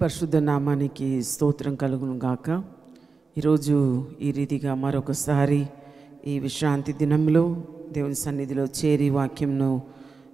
పరిశుద్ధ నామానికి స్తోత్రం కలుగును గాక. ఈరోజు ఈ రీతిగా మరొకసారి ఈ విశ్రాంతి దినంలో దేవుని సన్నిధిలో చేరి వాక్యంను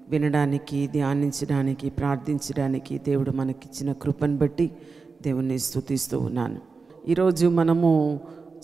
వినడానికి ధ్యానించడానికి ప్రార్థించడానికి దేవుడు మనకిచ్చిన కృపను బట్టి దేవుణ్ణి స్తుతిస్తూ ఉన్నాను. ఈరోజు మనము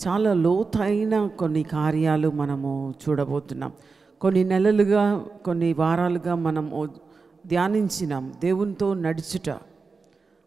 చాలా లోతైన కొన్ని కార్యాలు మనము చూడబోతున్నాం. కొన్ని నెలలుగా కొన్ని వారాలుగా మనము ధ్యానించినాం. దేవునితో నడుచుట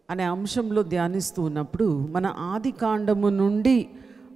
అనే అంశంలో ధ్యానిస్తూ ఉన్నప్పుడు మన ఆది కాండము నుండి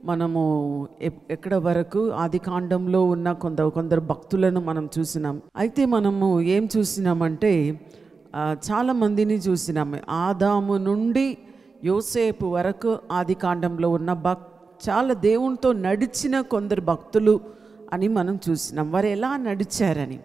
మనము ఎక్కడ వరకు ఆది కాండంలో ఉన్న కొంత కొందరు భక్తులను మనం చూసినాం. అయితే మనము ఏం చూసినామంటే చాలా మందిని చూసినాం. ఆదాము నుండి యోసేపు వరకు ఆది కాండంలో ఉన్న భక్ చాలా దేవునితో నడిచిన కొందరు భక్తులు అని మనం చూసినాం. వారు ఎలా నడిచారని.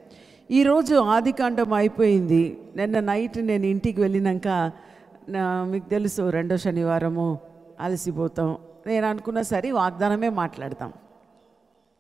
ఈరోజు ఆదికాండం అయిపోయింది. నిన్న నైట్ నేను ఇంటికి వెళ్ళినాక మీకు తెలుసు రెండో శనివారము అలసిపోతాం. నేను అనుకున్న సరే వాగ్దానమే మాట్లాడతాం.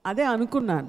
అదే అనుకున్నాను.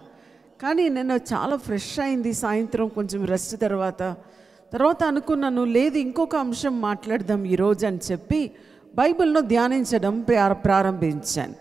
కానీ నేను చాలా ఫ్రెష్ అయింది సాయంత్రం కొంచెం రెస్ట్ తర్వాత. తర్వాత అనుకున్నాను లేదు ఇంకొక అంశం మాట్లాడదాం ఈరోజు అని చెప్పి బైబిల్ను ధ్యానించడం ప్రారంభించాను.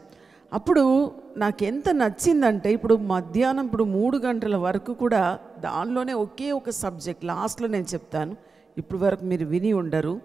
అప్పుడు నాకు ఎంత నచ్చిందంటే ఇప్పుడు మధ్యాహ్నం ఇప్పుడు మూడు గంటల వరకు కూడా దానిలోనే ఒకే ఒక సబ్జెక్ట్ లాస్ట్లో నేను చెప్తాను. ఇప్పుడు వరకు మీరు విని ఉండరు.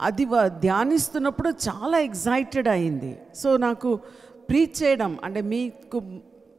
అది వ- ధ్యానిస్తున్నప్పుడు చాలా ఎగ్జైటెడ్ అయింది. సో నాకు ప్రీచ్ చేయడం అంటే మీకు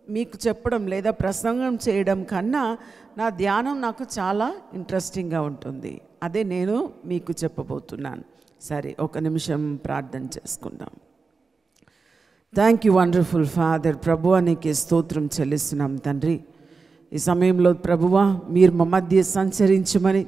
మీకు చెప్పడం లేదా ప్రసంగం చేయడం కన్నా నా ధ్యానం నాకు చాలా ఇంట్రెస్టింగ్గా ఉంటుంది. అదే నేను మీకు చెప్పబోతున్నాను. సరే ఒక నిమిషం ప్రార్థన చేసుకుందాం. థ్యాంక్ యూ వండర్ఫుల్ ఫాదర్ ప్రభువా నీకే స్తోత్రం చెల్లిస్తున్నాం తండ్రి. ఈ సమయంలో ప్రభువా మీరు మా మధ్య సంచరించమని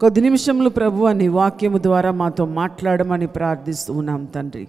కొద్ది నిమిషంలో ప్రభు అని వాక్యము ద్వారా మాతో మాట్లాడమని ప్రార్థిస్తూ ఉన్నాం తండ్రి.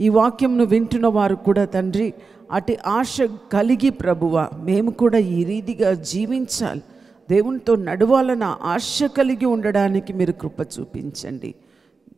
ఈ వాక్యంను వింటున్న వారు కూడా తండ్రి అటు ఆశ కలిగి ప్రభువ మేము కూడా ఈ రీతిగా జీవించాలి. దేవునితో నడవాలన్న ఆశ కలిగి ఉండడానికి మీరు కృప చూపించండి.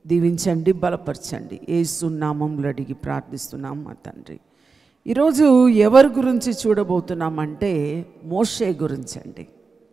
దీవించండి బలపరచండి. ఏసు నామంలో అడిగి ప్రార్థిస్తున్నాం మా తండ్రి. ఈరోజు ఎవరి గురించి చూడబోతున్నామంటే మోషే గురించి అండి.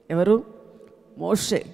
ఎవరు? మోషే.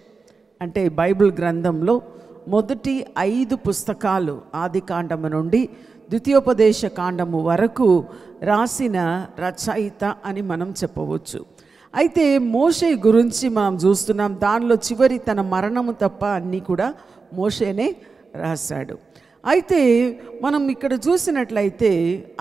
అంటే బైబిల్ గ్రంథంలో మొదటి ఐదు పుస్తకాలు ఆది కాండము నుండి ద్వితీయోపదేశ కాండము వరకు రాసిన రచయిత అని మనం చెప్పవచ్చు. అయితే మోషే గురించి మనం చూస్తున్నాం. దానిలో చివరి తన మరణము తప్ప అన్నీ కూడా మోషేనే రాశాడు. అయితే మనం ఇక్కడ చూసినట్లయితే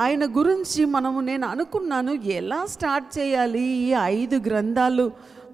ఆయన గురించి మనము నేను అనుకున్నాను ఎలా స్టార్ట్ చేయాలి ఈ ఐదు గ్రంథాలు?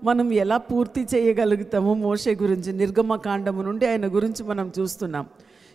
మనం ఎలా పూర్తి చేయగలుగుతాము మోషే గురించి నిర్గమకాండము నుండి ఆయన గురించి మనం చూస్తున్నాం.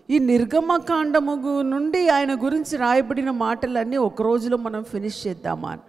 ఈ నిర్గమకాండము నుండి ఆయన గురించి రాయబడిన మాటలన్నీ ఒక రోజులో మనం ఫినిష్ చేద్దామా? అని.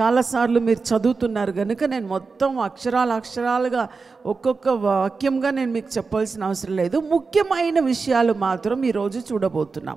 చాలాసార్లు మీరు చదువుతున్నారు కనుక నేను మొత్తం అక్షరాలు అక్షరాలుగా ఒక్కొక్క వాక్యంగా నేను మీకు చెప్పాల్సిన అవసరం లేదు. ముఖ్యమైన విషయాలు మాత్రం ఈరోజు చూడబోతున్నాం.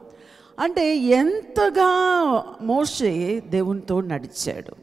అంటే ఎంతగా మోషే దేవునితో నడిచాడు?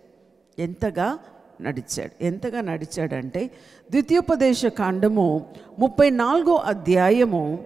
ఎంతగా నడిచాడు. ఎంతగా నడిచాడంటే ద్వితీయోపదేశ కాండము ముప్పై నాలుగో అధ్యాయము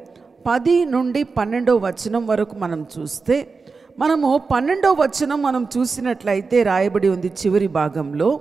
పది నుండి పన్నెండో వచనం వరకు మనం చూస్తే మనము పన్నెండో వచనం మనం చూసినట్లయితే రాయబడి ఉంది చివరి భాగంలో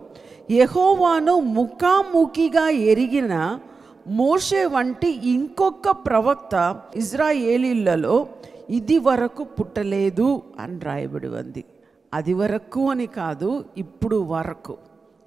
యహోవాను ముఖాముఖిగా ఎరిగిన మోషే వంటి ఇంకొక ప్రవక్త ఇజ్రాయేలీలలో ఇది వరకు పుట్టలేదు అని రాయబడి ఉంది. అది వరకు అని కాదు ఇప్పుడు వరకు.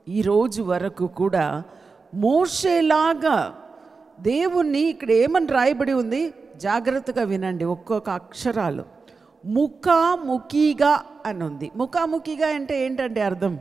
ఈరోజు వరకు కూడా మోషేలాగా దేవుణ్ణి ఇక్కడ ఏమని రాయబడి ఉంది? జాగ్రత్తగా వినండి ఒక్కొక్క అక్షరాలు. ముఖాముఖిగా అని ఉంది. ముఖాముఖిగా అంటే ఏంటంటే అర్థం?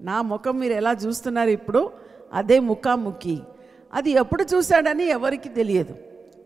నా ముఖం మీరు ఎలా చూస్తున్నారు ఇప్పుడు? అదే ముఖాముఖి. అది ఎప్పుడు చూశాడని ఎవరికి తెలియదు.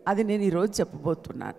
అది నేను ఈరోజు చెప్పబోతున్నాను.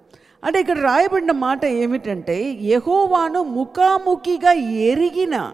అంటే ఇక్కడ రాయబడిన మాట ఏమిటంటే యహోవాను ముఖాముఖిగా ఎరిగిన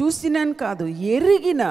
చూసినాను కాదు ఎరిగిన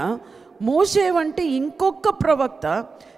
మోషే వంటి ఇంకొక ప్రవక్త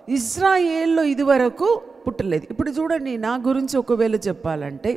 ఇజ్రాయేల్లో ఇదివరకు పుట్టలేదు. ఇప్పుడు చూడండి నా గురించి ఒకవేళ చెప్పాలంటే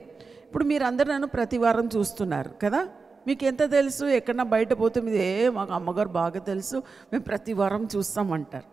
ఇప్పుడు మీరు అందరూ నన్ను ప్రతి వారం చూస్తున్నారు కదా? మీకు ఎంత తెలుసు? ఎక్కడన్నా బయట పోతే మీదే ఏ మాకు అమ్మగారు బాగా తెలుసు మేము ప్రతి వారం చూస్తామంటారు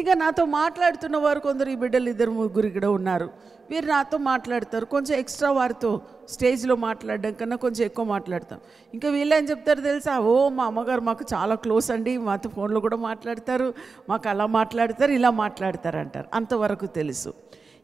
ఇక నాతో మాట్లాడుతున్న వారు కొందరు ఈ బిడ్డలు ఇద్దరు ముగ్గురు ఇక్కడ ఉన్నారు. వీరు నాతో మాట్లాడతారు. కొంచెం ఎక్స్ట్రా వారితో స్టేజ్లో మాట్లాడడం కన్నా కొంచెం ఎక్కువ మాట్లాడతాం. ఇంకా వీళ్ళు ఏం చెప్తారు తెలుసా? ఓ మా అమ్మగారు మాకు చాలా క్లోజ్ అండి మాతో ఫోన్లో కూడా మాట్లాడతారు మాకు అలా మాట్లాడతారు ఇలా మాట్లాడతారు అంటారు. అంతవరకు తెలుసు.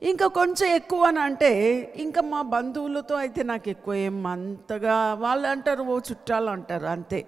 ఇంకా కొంచెం ఎక్కువ అని అంటే ఇంకా మా బంధువులతో అయితే నాకు ఎక్కువ ఏం అంతగా వాళ్ళు అంటారు ఓ చుట్టాలు అంటారు అంతే.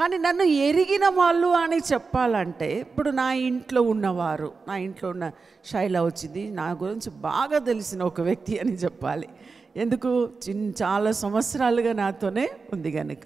కానీ నన్ను ఎరిగిన వాళ్ళు అని చెప్పాలంటే ఇప్పుడు నా ఇంట్లో ఉన్నవారు నా ఇంట్లో ఉన్న శైల వచ్చింది నా గురించి బాగా తెలిసిన ఒక వ్యక్తి అని చెప్పాలి. ఎందుకు? చిన్న చాలా సంవత్సరాలుగా నాతోనే ఉంది కనుక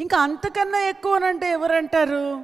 ఇంకా అంతకన్నా ఎక్కువనంటే ఎవరంటారు?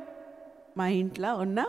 మా ఇంట్లో ఉన్న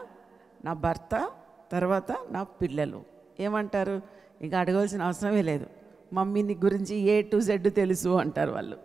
నా భర్త తర్వాత నా పిల్లలు. ఏమంటారు? ఇంకా అడగవలసిన అవసరమే లేదు. మమ్మీని గురించి ఏ టు జెడ్ తెలుసు అంటారు వాళ్ళు.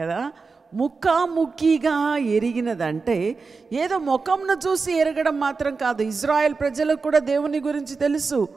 కదా? ముఖాముఖిగా ఎరిగినదంటే ఏదో ముఖంను చూసి ఎరగడం మాత్రం కాదు. ఇజ్రాయెల్ ప్రజలకు కూడా దేవుని గురించి తెలుసు.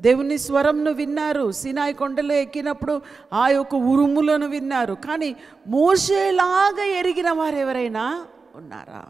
దేవుని స్వరంను విన్నారు. సినాయి కొండలో ఎక్కినప్పుడు ఆ యొక్క ఉరుములను విన్నారు. కానీ మోసేలాగా ఎరిగిన వారు ఎవరైనా ఉన్నారా?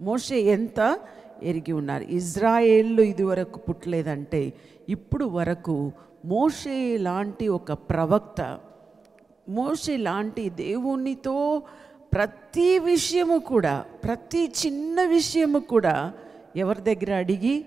మోషే ఎంత ఎరిగి ఉన్నారు? ఇజ్రాయేళ్ళు ఇదివరకు పుట్టలేదంటే ఇప్పుడు వరకు మోషే లాంటి ఒక ప్రవక్త మోషే లాంటి దేవునితో ప్రతి విషయము కూడా ప్రతి చిన్న విషయము కూడా ఎవరి దగ్గర అడిగి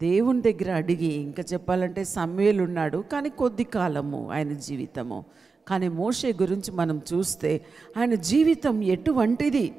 దేవుని దగ్గర అడిగి ఇంకా చెప్పాలంటే సమయలు ఉన్నాడు కానీ కొద్ది కాలము ఆయన జీవితము. కానీ మోషే గురించి మనం చూస్తే ఆయన జీవితం ఎటువంటిది?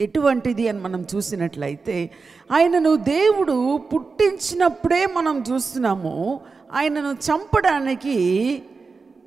ఎటువంటిది అని మనం చూసినట్లయితే ఆయనను దేవుడు పుట్టించినప్పుడే మనం చూస్తున్నాము ఆయనను చంపడానికి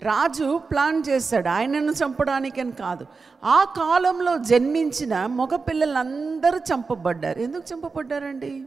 రాజు ప్లాన్ చేశాడు ఆయనను చంపడానికి అని కాదు. ఆ కాలంలో జన్మించిన మగపిల్లలందరూ చంపబడ్డారు. ఎందుకు చంపబడ్డారండి?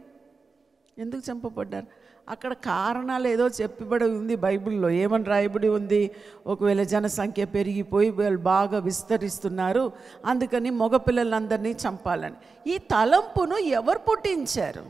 ఎందుకు చంపబడ్డారు? అక్కడ కారణాలు ఏదో చెప్పబడి ఉంది బైబిల్లో. ఏమని రాయబడి ఉంది? ఒకవేళ జనసంఖ్య పెరిగిపోయి వాళ్ళు బాగా విస్తరిస్తున్నారు అందుకని మగపిల్లలందరినీ చంపాలని. ఈ తలంపును ఎవరు పుట్టించారు?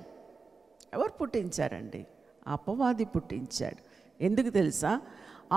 ఎవరు పుట్టించారండి? అపవాది పుట్టించాడు. ఎందుకు తెలుసా?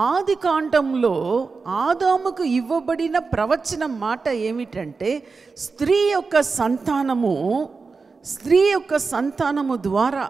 ఆది కాండంలో ఆదాముకు ఇవ్వబడిన ప్రవచనం మాట ఏమిటంటే స్త్రీ యొక్క సంతానము స్త్రీ యొక్క సంతానము ద్వారా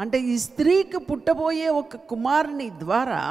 అంటే ఈ స్త్రీకి పుట్టబోయే ఒక కుమారుని ద్వారా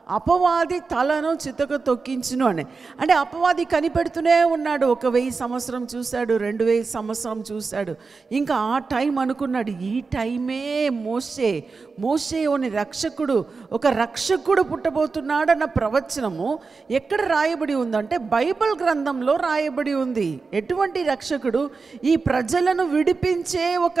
అపవాది తలను చితక తొక్కించును అని. అంటే అపవాది కనిపెడుతూనే ఉన్నాడు. ఒక వెయ్యి సంవత్సరం చూశాడు రెండు వెయ్యి సంవత్సరం చూశాడు. ఇంకా ఆ టైం అనుకున్నాడు ఈ టైమే మోసే మోసే ఓని రక్షకుడు ఒక రక్షకుడు పుట్టబోతున్నాడన్న ప్రవచనము ఎక్కడ రాయబడి ఉందంటే బైబిల్ గ్రంథంలో రాయబడి ఉంది. ఎటువంటి రక్షకుడు? ఈ ప్రజలను విడిపించే ఒక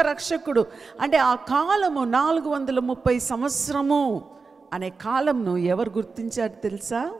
రక్షకుడు. అంటే ఆ కాలము నాలుగు వందల ముప్పై సంవత్సరము. అనే కాలంను ఎవరు గుర్తించారు తెలుసా?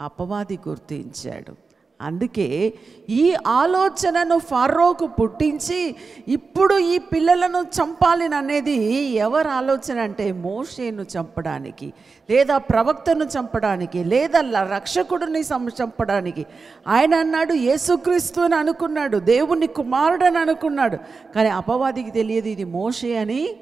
అపవాది గుర్తించాడు. అందుకే ఈ ఆలోచనను ఫారోకు పుట్టించి ఇప్పుడు ఈ పిల్లలను చంపాలని అనేది ఎవరు ఆలోచన అంటే మోషేను చంపడానికి లేదా ప్రవక్తను చంపడానికి లేదా రక్షకుడిని చంపడానికి. ఆయన అన్నాడు యేసుక్రీస్తు అని అనుకున్నాడు దేవుని కుమారుడని అనుకున్నాడు. కానీ అపవాదికి తెలియదు ఇది మోషే అని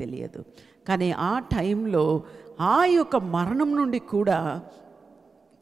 తెలియదు. కానీ ఆ టైంలో ఆ యొక్క మరణం నుండి కూడా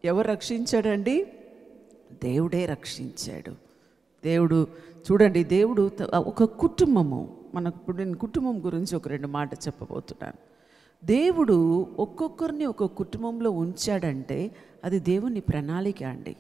ఎవరు రక్షించాడండి? దేవుడే రక్షించాడు. దేవుడు చూడండి దేవుడు ఒక కుటుంబము మనకు ఇప్పుడు నేను కుటుంబం గురించి ఒక రెండు మాట చెప్పబోతున్నాను. దేవుడు ఒక్కొక్కరిని ఒక కుటుంబంలో ఉంచాడంటే అది దేవుని ప్రణాళిక అండి.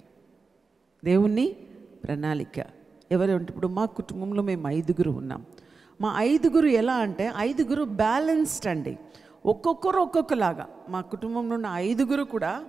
దేవుని ప్రణాళిక. ఎవరు ఇప్పుడు మా కుటుంబంలో మేము ఐదుగురు ఉన్నాం. మా ఐదుగురు ఎలా అంటే ఐదుగురు బ్యాలెన్స్డ్ అండి. ఒక్కొక్కరు ఒక్కొక్కలాగా. మా కుటుంబంలో ఉన్న ఐదుగురు కూడా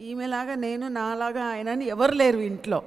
ఈమెలాగా నేను నాలాగా ఆయన అని ఎవరు లేరు ఇంట్లో.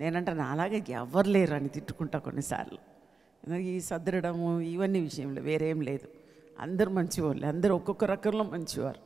నేనంటే నాలాగా ఎవరు లేరు అని తిట్టుకుంటా కొన్నిసార్లు. ఈ సదరడము ఇవన్నీ విషయంలో వేరేం లేదు. అందరు మంచివాళ్ళు అందరూ ఒక్కొక్క రకంలో మంచివారు.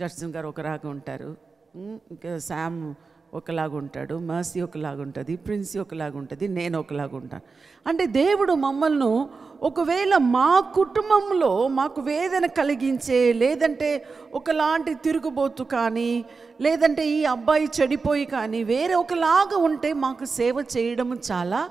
జడ్సన్ గారు ఒకలాగా ఉంటారు. ఇంకా శామ్ ఒకలాగా ఉంటాడు మర్సీ ఒకలాగా ఉంటుంది ప్రిన్సీ ఒకలాగా ఉంటుంది నేను ఒకలాగా ఉంటాను. అంటే దేవుడు మమ్మల్ని ఒకవేళ మా కుటుంబంలో మాకు వేదన కలిగించే లేదంటే ఒకలాంటి తిరుగుబోతు కానీ లేదంటే ఈ అబ్బాయి చెడిపోయి కానీ వేరే ఒకలాగా ఉంటే మాకు సేవ చేయడం చాలా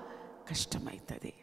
కష్టమవుతుంది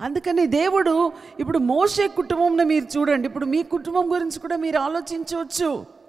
అందుకని దేవుడు ఇప్పుడు మోసే కుటుంబంని మీరు చూడండి. ఇప్పుడు మీ కుటుంబం గురించి కూడా మీరు ఆలోచించవచ్చు.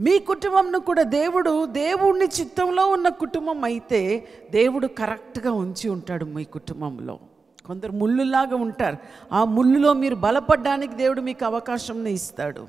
మీ కుటుంబంను కూడా దేవుడు దేవుణ్ణి చిత్తంలో ఉన్న కుటుంబం అయితే దేవుడు కరెక్ట్గా ఉంచి ఉంటాడు మీ కుటుంబంలో. కొందరు ముళ్ళులాగా ఉంటారు. ఆ ముళ్ళులో మీరు బలపడడానికి దేవుడు మీకు అవకాశంని ఇస్తాడు.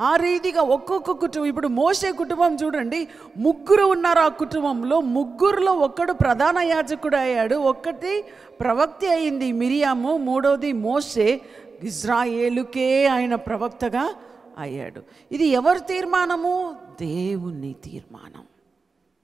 ఆ రీతిగా ఒక్కొక్క కుటుంబం ఇప్పుడు మోసే కుటుంబం చూడండి ముగ్గురు ఉన్నారు ఆ కుటుంబంలో. ముగ్గురులో ఒక్కడు ప్రధాన యాజకుడు అయ్యాడు ఒక్కటి ప్రవక్తి అయింది మిరియాము మూడోది మోసే ఇజ్రాయేలుకే ఆయన ప్రవక్తగా అయ్యాడు. ఇది ఎవరి తీర్మానము? దేవుని తీర్మానం.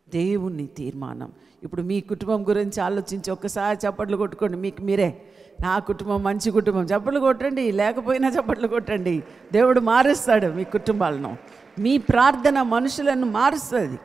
దేవుని తీర్మానం. ఇప్పుడు మీ కుటుంబం గురించి ఆలోచించి ఒక్కసారి చప్పట్లు కొట్టుకోండి. మీకు మీరే. నా కుటుంబం మంచి కుటుంబం. చప్పట్లు కొట్టండి. లేకపోయినా చప్పట్లు కొట్టండి. దేవుడు మారుస్తాడు మీ కుటుంబాలను. మీ ప్రార్థన మనుషులను మారుస్తుంది.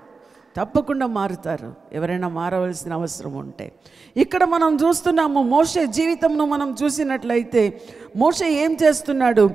తప్పకుండా మారుతారు. ఎవరైనా మారవలసిన అవసరం ఉంటే. ఇక్కడ మనం చూస్తున్నాము మోషే జీవితంను మనం చూసినట్లయితే మోషే ఏం చేస్తున్నాడు?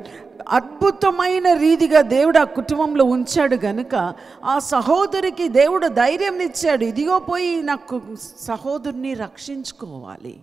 అద్భుతమైన రీతిగా దేవుడు ఆ కుటుంబంలో ఉంచాడు గనుక ఆ సహోదరికి దేవుడు ధైర్యం ఇచ్చాడు. ఇదిగో పోయి నాకు సహోదరుని రక్షించుకోవాలి.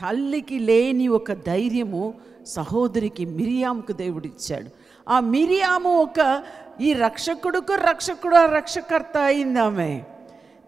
తల్లికి లేని ఒక ధైర్యము సహోదరికి మిరియాముకు దేవుడు ఇచ్చాడు. ఆ మిరియాము ఒక ఈ రక్షకుడుకు రక్షకుడు రక్షకర్త అయింది ఆమె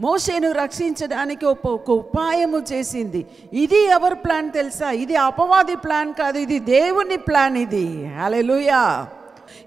మోసేను రక్షించడానికి ఒక ఉపాయము చేసింది. ఇది ఎవరి ప్లాన్ తెలుసా? ఇది అపవాది ప్లాన్ కాదు ఇది దేవుని ప్లాన్ ఇది. అలెలుయా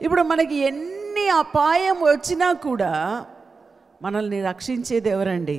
ఇప్పుడు మనకి ఎన్ని అపాయం వచ్చినా కూడా మనల్ని రక్షించేది ఎవరండి?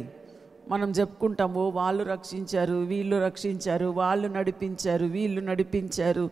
మనం చెప్పుకుంటాము వాళ్ళు రక్షించారు వీళ్ళు రక్షించారు వాళ్ళు నడిపించారు వీళ్ళు నడిపించారు.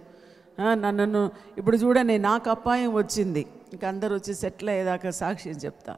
నన్ను ఇప్పుడు చూడండి నాకు అపాయం వచ్చింది. ఇంక అందరు వచ్చి సెటిల్ అయ్యేదాకా సాక్ష్యం చెప్తా.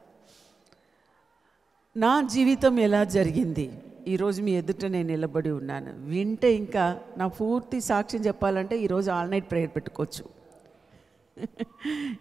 నా జీవితం ఎలా జరిగింది? ఈరోజు మీ ఎదుట నేను నిలబడి ఉన్నాను. వింటే ఇంకా నా పూర్తి సాక్ష్యం చెప్పాలంటే ఈరోజు ఆల్ నైట్ ప్రేయర్ పెట్టుకోవచ్చు.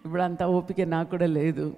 ఇప్పుడు అంత ఓపిక నాకు కూడా లేదు.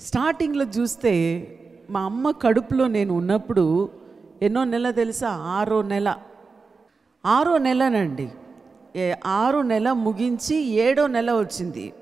స్టార్టింగ్లో చూస్తే మా అమ్మ కడుపులో నేను ఉన్నప్పుడు ఎన్నో నెల తెలుసా? ఆరో నెల. ఆరో నెలనండి. ఏ- ఆరో నెల ముగించి ఏడో నెల వచ్చింది.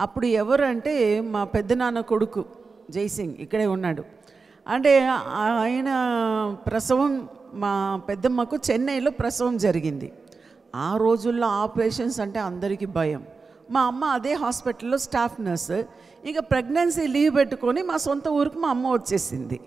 అప్పుడు ఎవరంటే మా పెద్దనాన్న కొడుకు జైసింగ్ ఇక్కడే ఉన్నాడు. అంటే ఆయన ప్రసవం మా పెద్దమ్మకు చెన్నైలో ప్రసవం జరిగింది. ఆ రోజుల్లో ఆపరేషన్స్ అంటే అందరికీ భయం. మా అమ్మ అదే హాస్పిటల్లో స్టాఫ్ నర్స్. ఇక ప్రెగ్నెన్సీ లీవ్ పెట్టుకొని మా సొంత ఊరికి మా అమ్మ వచ్చేసింది.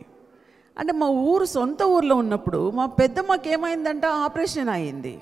అంటే మా ఊరు సొంత ఊర్లో ఉన్నప్పుడు మా పెద్దమ్మకి ఏమైందంటే? ఆపరేషన్ అయింది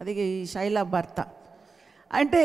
అది ఈ శైల భర్త. అంటే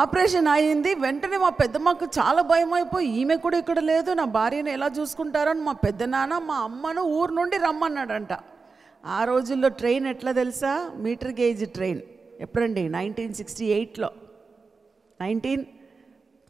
ఆపరేషన్ అయింది వెంటనే మా పెద్దమ్మకు చాలా భయం అయిపోయి ఈమె కూడా ఇక్కడ లేదు నా భార్యను ఎలా చూసుకుంటారని మా పెద్దనాన్న మా అమ్మను ఊరు నుండి రమ్మన్నాడంట. ఆ రోజుల్లో ట్రైన్ ఎట్లా తెలుసా? Metre gauge train. ఎప్పుడండి? నైన్టీన్ సిక్స్టీ ఎయిట్లో. నైన్టీన్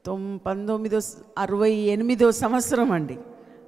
తొమ్ పంతొమ్మిదో అరవై ఎనిమిదో సంవత్సరం అండి.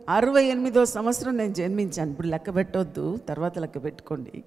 అరవై ఎనిమిదో సంవత్సరం నేను జన్మించాను. ఇప్పుడు లెక్క పెట్టొద్దు తర్వాత లెక్క పెట్టుకోండి.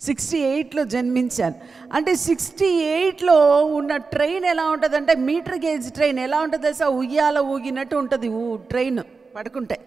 సిక్స్టీ ఎయిట్లో జన్మించాను. అంటే సిక్స్టీ ఎయిట్లో ఉన్న ట్రైన్ ఎలా ఉంటుంది అంటే మీటర్ గేజ్ ట్రైన్ ఎలా ఉంటుంది తెలుసా? ఉయ్యాల ఊగినట్టు ఉంటుంది ఊ ట్రైన్ పడుకుంటే.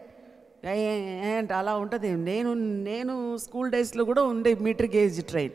అంటే అలా ఉంటుంది. నేను నేను స్కూల్ డేస్లో కూడా ఉండే మీటర్ గేజ్ ట్రైన్.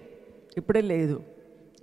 ఇప్పుడే లేదు.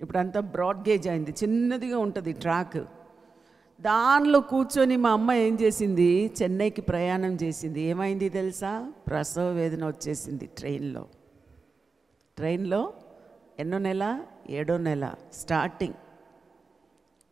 ఇప్పుడు అంతా బ్రాడ్ గేజ్ అయింది. చిన్నదిగా ఉంటుంది ట్రాక్. దానిలో కూర్చొని మా అమ్మ ఏం చేసింది? చెన్నైకి ప్రయాణం చేసింది. ఏమైంది తెలుసా? ప్రసవ వేదన వచ్చేసింది ట్రైన్లో. ట్రైన్లో ఎన్నో నెల ఏడో నెల స్టార్టింగ్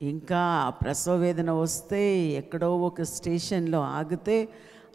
ఇంకా ప్రసవ వేదన వస్తే ఎక్కడో ఒక స్టేషన్లో ఆగితే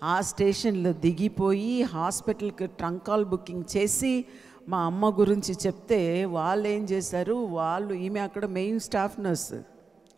ఆ స్టేషన్లో దిగిపోయి హాస్పిటల్కి ట్రంకాల్ బుకింగ్ చేసి మా అమ్మ గురించి చెప్తే వాళ్ళు ఏం చేశారు? వాళ్ళు ఈమె అక్కడ మెయిన్ స్టాఫ్ నర్స్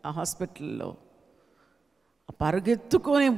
ఆ హాస్పిటల్లో. పరుగెత్తుకొని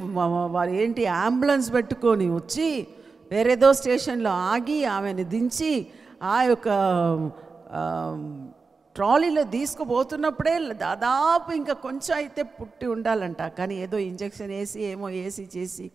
వారు ఏంటి? అంబులెన్స్ పెట్టుకొని వచ్చి వేరేదో స్టేషన్లో ఆగి ఆమెను దించి ఆ యొక్క ట్రాలీలో తీసుకుపోతున్నప్పుడే దాదాపు ఇంకా కొంచెం అయితే పుట్టి ఉండాలంట. కానీ ఏదో ఇంజెక్షన్ వేసి ఏమో వేసి చేసి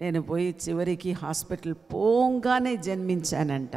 నేను పోయి చివరికి హాస్పిటల్ పోగానే జన్మించానంట.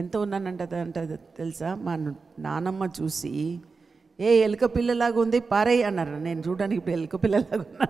ఎంత ఉన్నానంట అంట తెలుసా? మా నానమ్మ చూసి ఏ ఎలుక పిల్లలాగా ఉంది పారై అన్నారు. నేను చూడడానికి ఇప్పుడు ఎలుక పిల్లలాగా ఉన్నా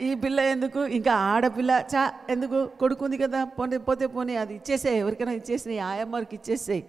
ఈ పిల్ల ఎందుకు? ఇంకా ఆడపిల్ల చా ఎందుకు? కొడుకుంది కదా పోనీ పోతే పోనీ అది ఇచ్చేసేయి ఎవరికైనా ఇచ్చేసేయి ఆయమ్మకి ఇచ్చేసేయి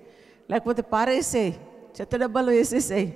లేకపోతే పారేసేయి చెత్త డబ్బాలో వేసేసేయి.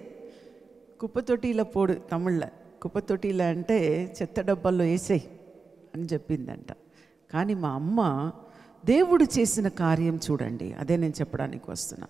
కుప్పతొట్టిల పోడు తమిళ కుప్పతొట్టిల అంటే చెత్త డబ్బాల్లో వేసేయి అని చెప్పిందంట. కానీ మా అమ్మ దేవుడు చేసిన కార్యం చూడండి అదే నేను చెప్పడానికి వస్తున్నా.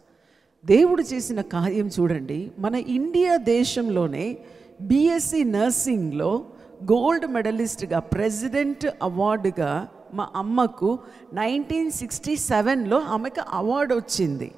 దేవుడు చేసిన కార్యం చూడండి మన ఇండియా దేశంలోనే బీఎస్సీ నర్సింగ్లో గోల్డ్ మెడలిస్ట్గా ప్రెసిడెంట్ అవార్డుగా మా అమ్మకు నైన్టీన్ సిక్స్టీ సెవెన్లో ఆమెకు అవార్డు వచ్చింది.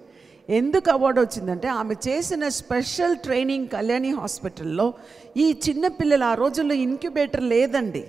ఎందుకు అవార్డు వచ్చిందంటే ఆమె చేసిన స్పెషల్ ట్రైనింగ్ కళ్యాణి హాస్పిటల్లో ఈ చిన్నపిల్లలు ఆ రోజుల్లో ఇంక్యుబేటర్ లేదండి.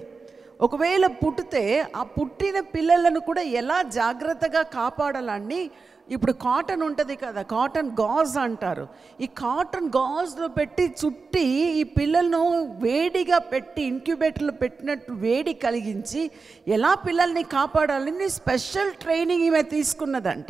ఒకవేళ పుట్టితే ఆ పుట్టిన పిల్లలను కూడా ఎలా జాగ్రత్తగా కాపాడాలని ఇప్పుడు కాటన్ ఉంటుంది కదా కాటన్ గాజ్ అంటారు. ఈ కాటన్ గాజ్లో పెట్టి చుట్టి ఈ పిల్లలను వేడిగా పెట్టి ఇంక్యుబేటర్లో పెట్టినట్టు వేడి కలిగించి ఎలా పిల్లల్ని కాపాడాలని స్పెషల్ ట్రైనింగ్ ఈమె తీసుకున్నదంట.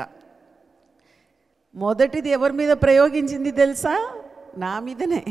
మొదటిది ఎవరి మీద ప్రయోగించింది తెలుసా? నా మీదనే.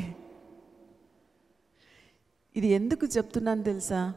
ఇది ఎందుకు చెప్తున్నాను తెలుసా?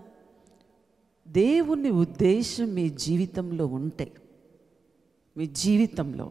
దేవుని ఉద్దేశం మీ జీవితంలో ఉంటే మీ జీవితంలో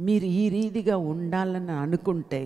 మీరు ఈ రీతిగా ఉండాలని అనుకుంటే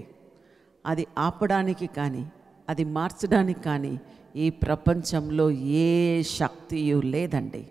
అది ఆపడానికి కానీ అది మార్చడానికి కానీ ఈ ప్రపంచంలో ఏ శక్తియు లేదండి.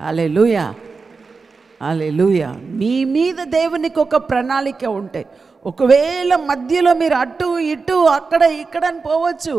అలెలుయా అలెలుయా మీ మీద దేవునికి ఒక ప్రణాళిక ఉంటే ఒకవేళ మధ్యలో మీరు అటు ఇటు అక్కడ ఇక్కడ అని పోవచ్చు.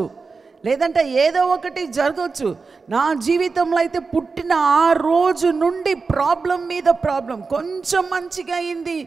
లేదంటే ఏదో ఒకటి జరగవచ్చు నా జీవితంలో అయితే పుట్టిన ఆ రోజు నుండి ప్రాబ్లం మీద ప్రాబ్లం. కొంచెం మంచిగా అయింది.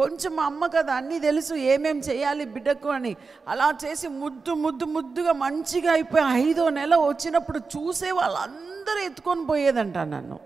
కొంచెం మా అమ్మ కదా అన్నీ తెలుసు ఏమేం చేయాలి బిడ్డకు అని. అలా చేసి ముద్దు ముద్దు ముద్దుగా మంచిగా అయిపోయి ఐదో నెల వచ్చినప్పుడు చూసే వాళ్ళందరూ ఎత్తుకొని పోయేదంట నన్ను.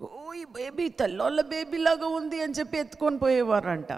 ఓ ఈ బేబీ తెల్లోళ్ళ బేబీ లాగా ఉంది అని చెప్పి ఎత్తుకొని పోయేవారంట.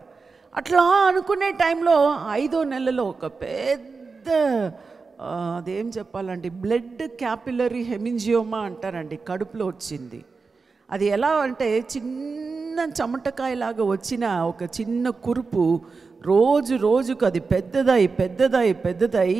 అట్లా అనుకునే టైంలో ఐదో నెలలో ఒక పెద్ద అదేం చెప్పాలండి బ్లడ్ క్యాపిలరీ హెమింజియోమా అంటారండి కడుపులో వచ్చింది. అది ఎలా అంటే చిన్న చెమటకాయలాగా వచ్చిన ఒక చిన్న కురుపు రోజు రోజుకు అది పెద్దదై పెద్దదై పెద్దదై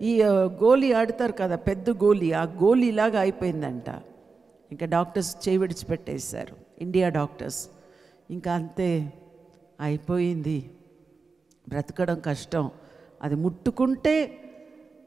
ఈ ఆ, గోలీ ఆడతారు కదా పెద్ద గోలీ ఆ గోలీలాగా అయిపోయిందంట. ఇంకా డాక్టర్స్ చేయి విడిచిపెట్టేశారు ఇండియా డాక్టర్స్. ఇంకా అంతే అయిపోయింది. బ్రతకడం కష్టం. అది ముట్టుకుంటే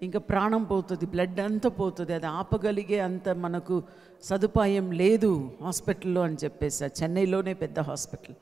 ఇంకా ప్రాణం పోతుంది బ్లడ్ అంతా పోతుంది. అది ఆపగలిగే అంత మనకు సదుపాయం లేదు హాస్పిటల్లో అని చెప్పేసి చెన్నైలోనే పెద్ద హాస్పిటల్.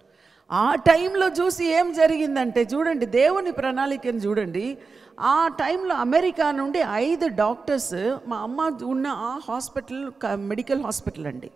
ఆ టైంలో చూసి ఏం జరిగిందంటే చూడండి దేవుని ప్రణాళికను చూడండి. ఆ టైంలో అమెరికా నుండి ఐదు డాక్టర్స్ మా అమ్మ ఉన్న ఆ హాస్పిటల్ మెడికల్ హాస్పిటల్ అండి.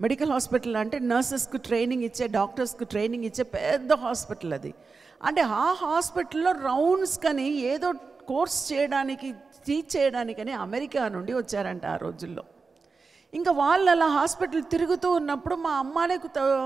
మెడికల్ హాస్పిటల్ అంటే నర్సెస్కు ట్రైనింగ్ ఇచ్చే డాక్టర్స్కు ట్రైనింగ్ ఇచ్చే పెద్ద హాస్పిటల్ అది. అంటే ఆ హాస్పిటల్లో రౌండ్స్ కానీ ఏదో కోర్స్ చేయడానికి టీచ్ చేయడానికని అమెరికా నుండి వచ్చారంట ఆ రోజుల్లో. ఇంకా వాళ్ళు అలా హాస్పిటల్ తిరుగుతూ ఉన్నప్పుడు మా అమ్మనే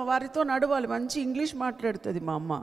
వారితో నడవాలి మంచి ఇంగ్లీష్ మాట్లాడుతుంది మా అమ్మ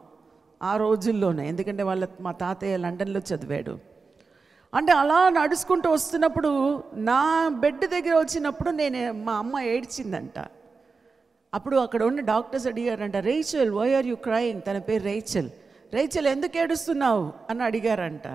ఆ రోజుల్లోనే. ఎందుకంటే వాళ్ళ మా తాతయ్య లండన్లో చదివాడు. అంటే అలా నడుచుకుంటూ వస్తున్నప్పుడు నా బెడ్ దగ్గర వచ్చినప్పుడు నేను మా అమ్మ ఏడ్చిందంట. అప్పుడు అక్కడ ఉన్న డాక్టర్స్ అడిగారంట Rachel why are you crying? తన పేరు రేచల్. రేచల్ ఎందుకు ఏడుస్తున్నావు? అని అడిగారంట.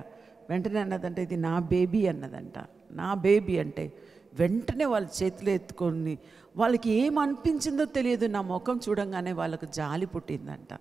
వెంటనే అన్నదంట ఇది నా బేబీ అన్నదంట. నా బేబీ అంటే వెంటనే వాళ్ళ చేతులు ఎత్తుకొని వాళ్ళకి ఏం అనిపించిందో తెలియదు. నా ముఖం చూడంగానే వాళ్ళకు జాలి పుట్టిందంట.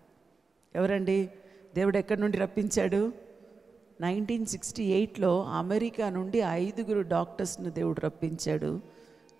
ఎవరండి? దేవుడు ఎక్కడి నుండి రప్పించాడు? నైన్టీన్ సిక్స్టీ ఎయిట్లో అమెరికా నుండి ఐదుగురు డాక్టర్స్ని దేవుడు రప్పించాడు.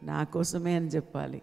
నా కోసమే అని చెప్పాలి.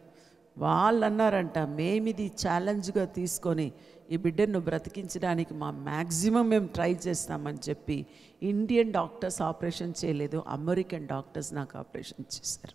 వాళ్ళు అన్నారంట మేమిది ఛాలెంజ్గా తీసుకొని ఈ బిడ్డను బ్రతికించడానికి మా మ్యాక్సిమం మేము ట్రై చేస్తామని చెప్పి ఇండియన్ డాక్టర్స్ ఆపరేషన్ చేయలేదు. అమెరికన్ డాక్టర్స్ నాకు ఆపరేషన్ చేశారు.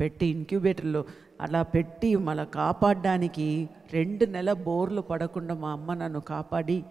పెట్టి ఇంక్యుబేటర్లో అలా పెట్టి మళ్ళీ కాపాడడానికి రెండు నెల బోర్లు పడకుండా మా అమ్మ నన్ను కాపాడి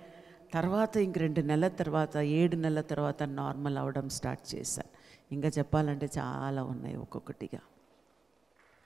తర్వాత ఇంక రెండు నెలల తర్వాత ఏడు నెలల తర్వాత నార్మల్ అవడం స్టార్ట్ చేశాను ఇంకా చెప్పాలంటే చాలా ఉన్నాయి ఒక్కొక్కటిగా.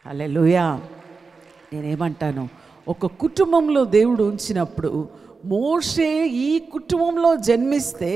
అలే లూయా నేనేమంటాను? ఒక కుటుంబంలో దేవుడు ఉంచినప్పుడు మోషే ఈ కుటుంబంలో జన్మిస్తే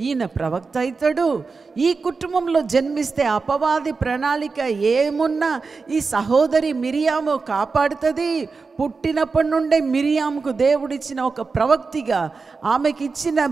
ఈయన ప్రవక్త అవుతాడు. ఈ కుటుంబంలో జన్మిస్తే అపవాది ప్రణాళిక ఏమున్నా ఈ సహోదరి మిరియాము కాపాడుతుంది. పుట్టినప్పటి నుండే మిరియాముకు దేవుడిచ్చిన ఒక ప్రవక్తిగా ఆమెకి ఇచ్చిన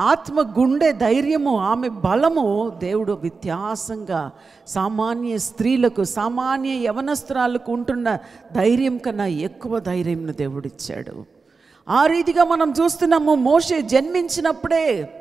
ఆత్మ గుండె ధైర్యము ఆమె బలము దేవుడు వ్యత్యాసంగా సామాన్య స్త్రీలకు సామాన్య యవనస్త్రాలకు ఉంటున్న ధైర్యం కన్నా ఎక్కువ ధైర్యంను దేవుడిచ్చాడు. ఆ రీతిగా మనం చూస్తున్నాము మోషే జన్మించినప్పుడే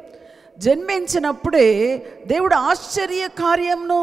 జన్మించినప్పుడే దేవుడు ఆశ్చర్య కార్యంను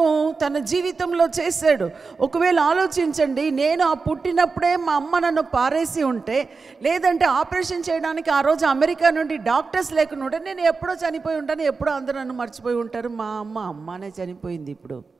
తన జీవితంలో చేశాడు. ఒకవేళ ఆలోచించండి నేను ఆ పుట్టినప్పుడే మా అమ్మ నన్ను పారేసి ఉంటే లేదంటే ఆపరేషన్ చేయడానికి ఆ రోజు అమెరికా నుండి డాక్టర్స్ లేకుండా ఉంటే నేను ఎప్పుడో చనిపోయి ఉంటాను ఎప్పుడో అందరూ నన్ను మర్చిపోయి ఉంటారు. మా అమ్మ అమ్మనే చనిపోయింది ఇప్పుడు.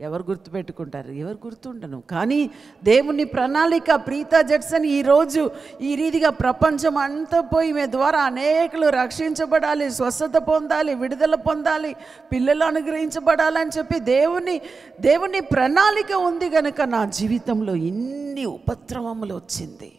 ఎవరు గుర్తుపెట్టుకుంటారు? ఎవరు గుర్తుండను. కానీ దేవుని ప్రణాళిక ప్రీతా జడ్సన్ ఈరోజు ఈ రీతిగా ప్రపంచం అంతా పోయి మీ ద్వారా అనేకులు రక్షించబడాలి స్వస్థత పొందాలి విడుదల పొందాలి పిల్లలు అనుగ్రహించబడాలని చెప్పి దేవుని దేవుని ప్రణాళిక ఉంది కనుక నా జీవితంలో ఇన్ని ఉపద్రవములు వచ్చింది.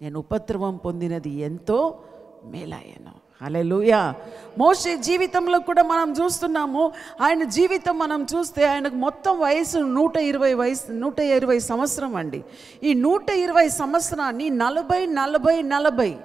నేను ఉపద్రవం పొందినది ఎంతో మేలాయను హల్లెలూయా. మోషే జీవితంలో కూడా మనం చూస్తున్నాము ఆయన జీవితం మనం చూస్తే ఆయనకు మొత్తం వయసు నూట ఇరవై వయసు నూట ఇరవై సంవత్సరం అండి. ఈ నూట ఇరవై సంవత్సరాన్ని నలభై నలభై నలభై.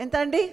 ఎంత అండి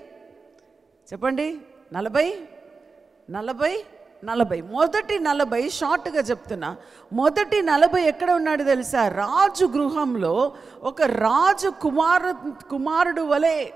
చెప్పండి. నలభై నలభై నలభై. మొదటి నలభై షార్ట్గా చెప్తున్నా. మొదటి నలభై ఎక్కడ ఉన్నాడు తెలుసా? రాజు గృహంలో ఒక రాజు కుమారు కుమారుడు వలె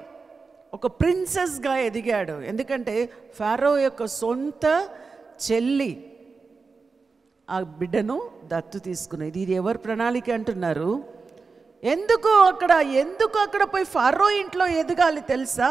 ఒక ప్రిన్సెస్గా ఎదిగాడు. ఎందుకంటే ఫారో యొక్క సొంత చెల్లి ఆ బిడ్డను దత్తు తీసుకునేది. ఇది ఎవరు ప్రణాళిక అంటున్నారు? ఎందుకు అక్కడ ఎందుకు అక్కడ పోయి ఫారో ఇంట్లో ఎదగాలి తెలుసా?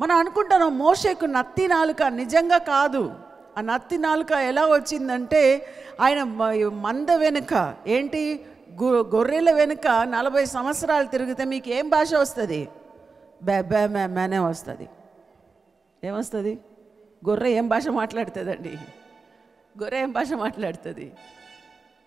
మనం అనుకుంటున్నాం మోషేకు నత్తి నాలుక నిజంగా కాదు. ఆ నత్తి నాలుక ఎలా వచ్చిందంటే ఆయన మంద వెనుక ఏంటి? గొర్రెల వెనుక నలభై సంవత్సరాలు తిరిగితే మీకు ఏం భాష వస్తుంది? బే బే మే మేనే వస్తుంది. ఏమొస్తుంది? గొర్రె ఏం భాష మాట్లాడుతుందండి? గొర్రె ఏం భాష మాట్లాడుతుంది?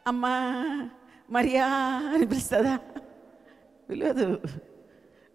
అమ్మా మరియా అని పిలుస్తుందా? పిలవదు.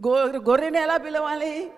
గో గొర్రెని ఎలా పిలవాలి?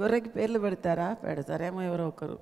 గొర్రెకి పేర్లు పెడతారా? పెడతారేమో ఎవరో ఒకరు.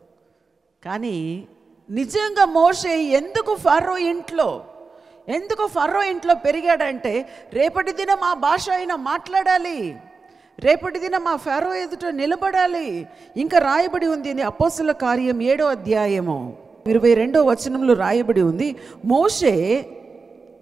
కానీ నిజంగా మోసే ఎందుకు ఫర్రో ఇంట్లో ఎందుకు ఫర్రో ఇంట్లో పెరిగాడంటే రేపటి దినం ఆ భాష అయినా మాట్లాడాలి. రేపటి దిన మా ఫారో ఎదుట నిలబడాలి. ఇంకా రాయబడి ఉంది అని అపోస్తుల కార్యం ఏడో అధ్యాయము ఇరవై రెండో వచనంలో రాయబడి ఉంది. మోషే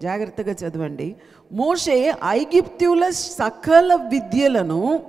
జాగ్రత్తగా చదవండి. మోషే ఐగిప్త్యుల సకల విద్యలను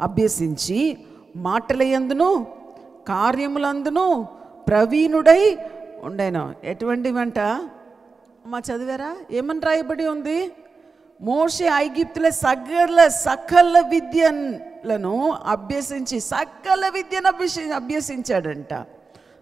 అభ్యసించి మాటలయందును కార్యములందును ప్రవీణుడై ఉండేను. ఎటువంటి వంట అమ్మ చదివారా? ఏమని రాయబడి ఉంది? మోషే ఐగిప్తుల సకల సకల విద్యలను అభ్యసించి సకల విద్యను అభ్యసి అభ్యసించాడంట.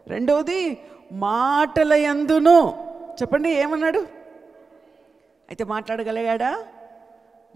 రెండవది మాటల యందును. చెప్పండి ఏమన్నాడు? అయితే మాట్లాడగలిగాడా?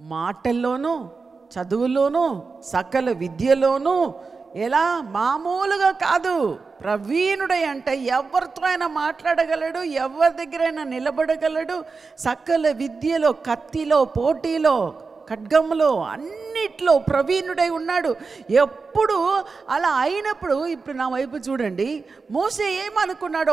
మాటల్లోనూ చదువులోనూ సకల విద్యలోనూ ఎలా? మామూలుగా కాదు. ప్రవీణుడై అంటే ఎవరితో అయినా మాట్లాడగలడు ఎవరి దగ్గరైనా నిలబడగలడు. సకల విద్యలో కత్తిలో పోటీలో ఖడ్గంలో అన్నిట్లో ప్రవీణుడై ఉన్నాడు. ఎప్పుడు అలా అయినప్పుడు ఇప్పుడు నా వైపు చూడండి. మోసే ఏమనుకున్నాడు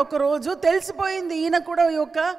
ఒకరోజు? తెలిసిపోయింది. ఈయన కూడా ఒక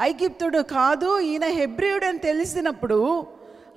ఐగిప్తుడు కాదు ఈయన హెబ్రియుడు అని తెలిసినప్పుడు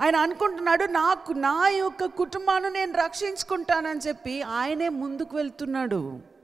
ఆయన అనుకుంటున్నాడు నాకు నా యొక్క కుటుంబాన్ని నేను రక్షించుకుంటానని చెప్పి ఆయనే ముందుకు వెళ్తున్నాడు.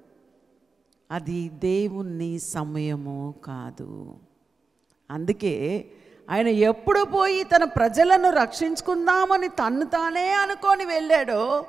అది దేవుని సమయము కాదు. అందుకే ఆయన ఎప్పుడు పోయి తన ప్రజలను రక్షించుకుందామని తన్ను తానే అనుకొని వెళ్ళాడో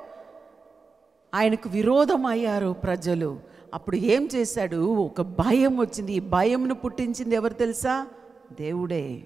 ఆయనకు విరోధం అయ్యారు ప్రజలు. అప్పుడు ఏం చేశాడు? ఒక భయం వచ్చింది. ఈ భయంను పుట్టించింది ఎవరు తెలుసా? దేవుడే.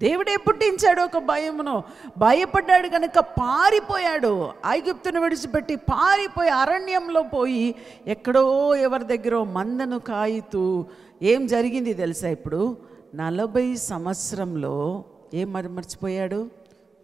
దేవుడే పుట్టించాడు ఒక భయమును. భయపడ్డాడు కనుక పారిపోయాడు. ఐగుప్తును విడిచిపెట్టి పారిపోయి అరణ్యంలో పోయి ఎక్కడో ఎవరి దగ్గర మందను కాయుతూ ఏం జరిగింది తెలుసా ఇప్పుడు? నలభై సంవత్సరంలో ఏం మరి మర్చిపోయాడు?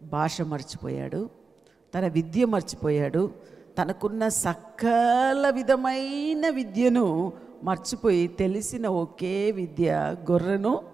భాష మర్చిపోయాడు. తన విద్య మర్చిపోయాడు. తనకున్న సకల విధమైన విద్యను మర్చిపోయి తెలిసిన ఒకే విద్య గొర్రెను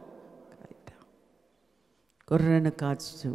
గొర్రెను కాచు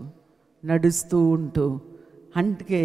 నడుస్తూ ఉంటూ అందుకే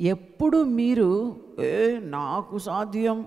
ఎప్పుడు మీరు ఏ నాకు సాధ్యం.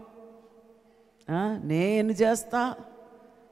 నేను చేస్తా.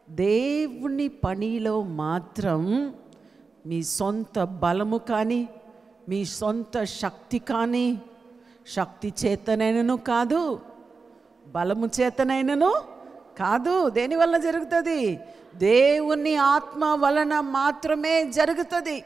దేవుని పనిలో మాత్రం మీ సొంత బలము కానీ మీ సొంత శక్తి కానీ శక్తి చేతనైనను కాదు బలము చేతనైనను కాదు. దేనివల్ల జరుగుతుంది? దేవుని ఆత్మ వలన మాత్రమే జరుగుతుంది.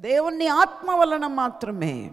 దేవుని ఆత్మ వలన మాత్రమే.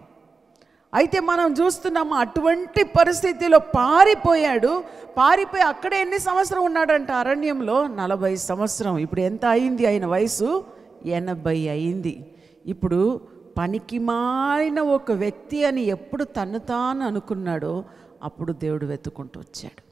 అయితే మనం చూస్తున్నాము అటువంటి పరిస్థితిలో పారిపోయాడు. పారిపోయి అక్కడే ఎన్ని సంవత్సరం ఉన్నాడంట? అరణ్యంలో నలభై సంవత్సరం. ఇప్పుడు ఎంత అయింది ఆయన వయసు? ఎనభై అయింది. ఇప్పుడు పనికి మారిన ఒక వ్యక్తి అని ఎప్పుడు తను తాను అనుకున్నాడో అప్పుడు దేవుడు వెతుకుంటూ వచ్చాడు.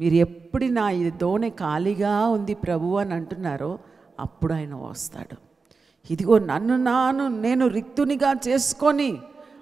మీరు ఎప్పుడు నా ఇది దోణి ఖాళీగా ఉంది ప్రభు అని అంటున్నారో అప్పుడు ఆయన వస్తాడు. ఇదిగో నన్ను నాను నేను రిక్తునిగా చేసుకొని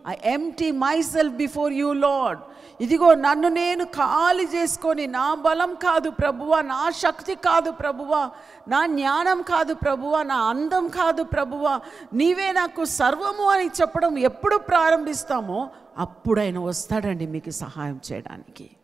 I empty myself before you Lord ఇదిగో నన్ను నేను ఖాళీ చేసుకొని నా బలం కాదు ప్రభువ నా శక్తి కాదు ప్రభువా నా జ్ఞానం కాదు ప్రభువ నా అందం కాదు ప్రభువ నీవే నాకు సర్వము అని చెప్పడం ఎప్పుడు ప్రారంభిస్తామో అప్పుడు ఆయన వస్తాడండి మీకు సహాయం చేయడానికి.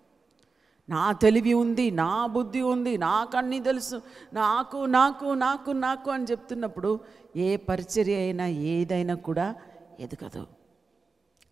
నా తెలివి ఉంది నా బుద్ధి ఉంది నాకు తెలుసు. నాకు నాకు నాకు నాకు అని చెప్తున్నప్పుడు ఏ పరిచర్య అయినా ఏదైనా కూడా ఎదగదు.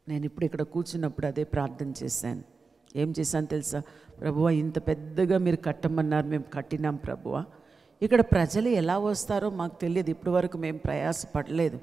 నేను ఇప్పుడు ఇక్కడ కూర్చున్నప్పుడు అదే ప్రార్థన చేశాను. ఏం చేశాను తెలుసా? ప్రభువ ఇంత పెద్దగా మీరు కట్టమన్నారు మేము కట్టినాం ప్రభువ. ఇక్కడ ప్రజలు ఎలా వస్తారో మాకు తెలియదు ఇప్పటి వరకు మేము ప్రయాసపడలేదు.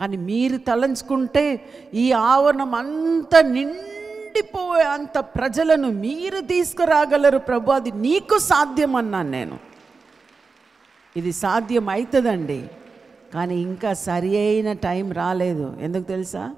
కానీ మీరు తలంచుకుంటే ఈ ఆవరణం అంతా నిండు నిండిపోయే అంత ప్రజలను మీరు తీసుకురాగలరు ప్రభు. అది నీకు సాధ్యం అన్నాను నేను. ఇది సాధ్యం అవుతుందండి కానీ ఇంకా సరి అయిన టైం రాలేదు. ఎందుకు తెలుసా?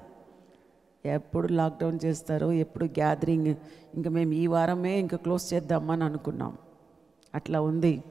ఎప్పుడు లాక్డౌన్ చేస్తారో ఎప్పుడు గ్యాదరింగ్. ఇంకా మేము ఈ వారమే ఇంకా క్లోజ్ చేద్దామని అనుకున్నాం. అట్లా ఉంది.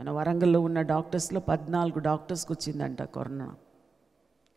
మన వరంగల్లో ఉన్న డాక్టర్స్లో పద్నాలుగు డాక్టర్స్కి వచ్చిందంట కరోనా.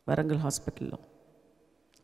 వరంగల్ హాస్పిటల్లో.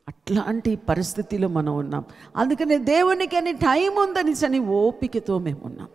అట్లాంటి పరిస్థితిలో మనం ఉన్నాం. అందుకని దేవునికి అని టైం ఉందని అని ఓపికతో మేము ఉన్నాం.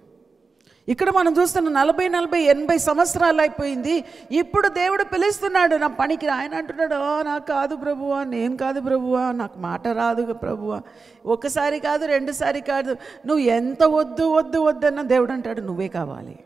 ఇక్కడ మనం చూస్తున్న నలభై నలభై ఎనభై సంవత్సరాలు అయిపోయింది. ఇప్పుడు దేవుడు పిలుస్తున్నాడు నా పనికి ఆయన అంటున్నాడు నాకు కాదు ప్రభువా నేను కాదు ప్రభువా నాకు మాట రాదు ప్రభువా. ఒకసారి కాదు రెండుసారి కాదు. నువ్వు ఎంత వద్దు వద్దు వద్దు అన్న దేవుడు అంటాడు నువ్వే కావాలి.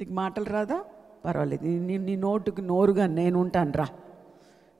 నీకు మాటలు రాదా? పర్వాలేదు. నీ నీ నోటుకు నోరుగా నేను ఉంటాను రా.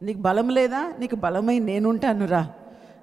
నీకు బలం లేదా? నీకు బలమై నేనుంటాను రా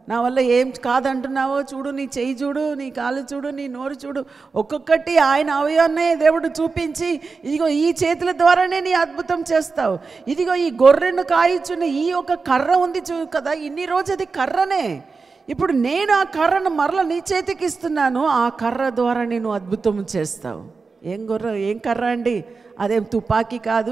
నా వల్ల ఏం కాదంటున్నావో చూడు నీ చెయ్యి చూడు నీ కాలు చూడు నీ నోరు చూడు. ఒక్కొక్కటి ఆయన అవయవాన్నే దేవుడు చూపించి ఇదిగో ఈ చేతుల ద్వారానే నీ అద్భుతం చేస్తావు. ఇదిగో ఈ గొర్రెను కాయిచున్న ఈ ఒక కర్ర ఉంది చూ కదా ఇన్ని రోజు అది కర్రనే. ఇప్పుడు నేను ఆ కర్రను మరల నీ చేతికి ఇస్తున్నాను ఆ కర్ర ద్వారా నేను అద్భుతం చేస్తావు. ఏం గొర్రె ఏం కర్ర అండి? అదేం తుపాకీ కాదు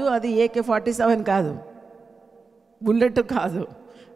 అది ఏకే ఫార్టీ సెవెన్ కాదు. బుల్లెట్ కాదు.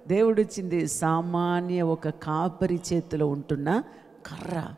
దేవుడు ఇచ్చింది సామాన్య ఒక కాపరి చేతిలో ఉంటున్న కర్ర.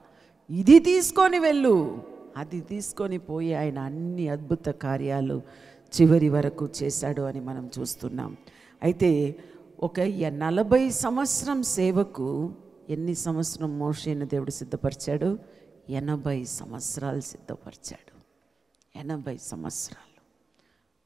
ఇది తీసుకొని వెళ్ళు. అది తీసుకొని పోయి ఆయన అన్ని అద్భుత కార్యాలు చివరి వరకు చేశాడు అని మనం చూస్తున్నాం. అయితే ఒక య- నలభై సంవత్సరం సేవకు ఎన్ని సంవత్సరం మోషేను దేవుడు సిద్ధపరిచాడు? ఎనభై సంవత్సరాలు సిద్ధపరిచాడు. ఎనభై సంవత్సరాలు.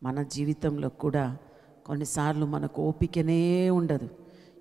మన జీవితంలో కూడా కొన్నిసార్లు మనకు ఓపికనే ఉండదు.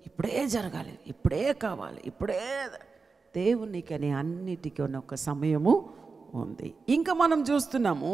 ఇప్పుడే జరగాలి ఇప్పుడే కావాలి ఇప్పుడే దేవునికనే అన్నిటికీ ఉన్న ఒక సమయము ఉంది. ఇంకా మనం చూస్తున్నాము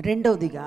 రెండవదిగా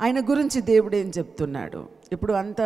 ఆయన గురించి దేవుడు ఏం చెప్తున్నాడు? ఇప్పుడు అంత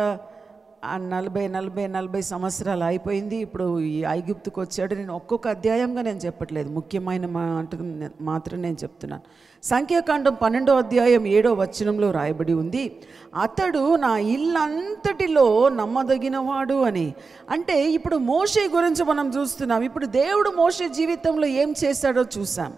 నలభై నలభై నలభై సంవత్సరాలు అయిపోయింది. ఇప్పుడు ఈ ఐగుప్తుకు వచ్చాడు నేను ఒక్కొక్క అధ్యాయంగా నేను చెప్పట్లేదు. ముఖ్యమైన మాట మాత్రం నేను చెప్తున్నాను. సంఖ్యాకాండం పన్నెండో అధ్యాయం ఏడో వచనంలో రాయబడి ఉంది. అతడు నా ఇల్లంతటిలో నమ్మదగినవాడు అని. అంటే ఇప్పుడు మోషే గురించి మనం చూస్తున్నాం. ఇప్పుడు దేవుడు మోషే జీవితంలో ఏం చేశాడో చూసాం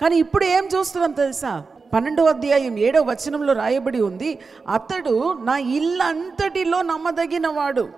కానీ ఇప్పుడు ఏం చూస్తున్నాం తెలుసా? పన్నెండో అధ్యాయం ఏడో వచనంలో రాయబడి ఉంది. అతడు నా ఇల్లంతటిలో నమ్మదగినవాడు.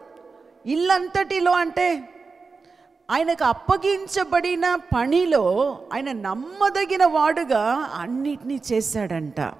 ఇల్లంతటిలో అంటే ఆయనకు అప్పగించబడిన పనిలో ఆయన నమ్మదగిన వాడుగా అన్నిటినీ చేశాడంట.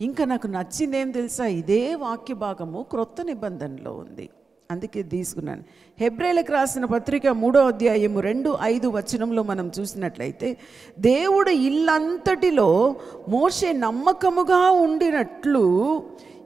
ఇంకా నాకు నచ్చింది ఏం తెలుసా? ఇదే వాక్య భాగము క్రొత్త నిబంధనలో ఉంది. అందుకే తీసుకున్నాను. హెబ్రేలకు రాసిన పత్రిక మూడో అధ్యాయము రెండు ఐదు వచనంలో మనం చూసినట్లయితే దేవుడు ఇల్లంతటిలో మోసే నమ్మకముగా ఉండినట్లు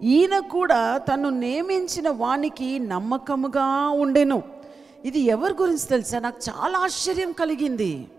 ఈయన కూడా తను నియమించిన వానికి నమ్మకముగా ఉండెను. ఇది ఎవరి గురించి తెలుసా? నాకు చాలా ఆశ్చర్యం కలిగింది.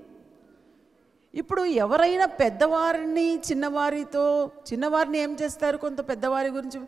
ఇప్పుడు ఎవరైనా పెద్దవారిని చిన్నవారితో చిన్నవారిని ఏం చేస్తారు కొంత పెద్దవారి గురించి?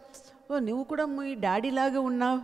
ఓ నువ్వు కూడా మీ డాడీ లాగా ఉన్నావు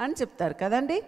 అని చెప్తారు కదండి?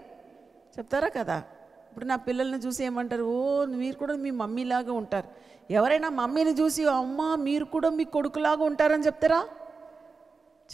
చెప్తారా కదా? ఇప్పుడు నా పిల్లల్ని చూసి ఏమంటారు? ఓ మీరు కూడా మీ మమ్మీలాగా ఉంటారు. ఎవరైనా మమ్మీని చూసి అమ్మ మీరు కూడా మీ కొడుకులాగా ఉంటారని చెప్తారా?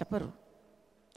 చెప్పరు.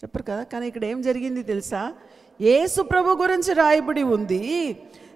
చెప్పరు కదా? కానీ ఇక్కడ ఏం జరిగింది తెలుసా? యేసు ప్రభు గురించి రాయబడి ఉంది.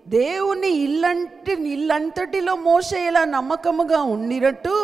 దేవుని ఇల్లంటి ఇల్లంతటిలో మోసే ఇలా నమ్మకముగా ఉండినట్టు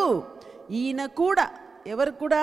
ఈయన కూడా ఎవరు కూడా?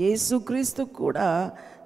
యేసుక్రీస్తు కూడా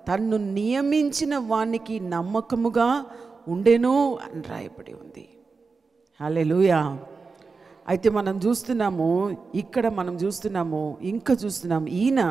తన్ను నియమించిన వానికి నమ్మకముగా ఉండెను అని రాయబడి ఉంది. హలెలుయా అయితే మనం చూస్తున్నాము ఇక్కడ మనం చూస్తున్నాము ఇంకా చూస్తున్నాము ఈయన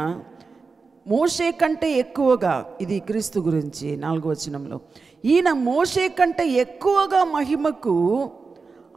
మోషే కంటే ఎక్కువగా ఇది క్రీస్తు గురించి నాలుగో వచనంలో ఈయన మోషే కంటే ఎక్కువగా మహిమకు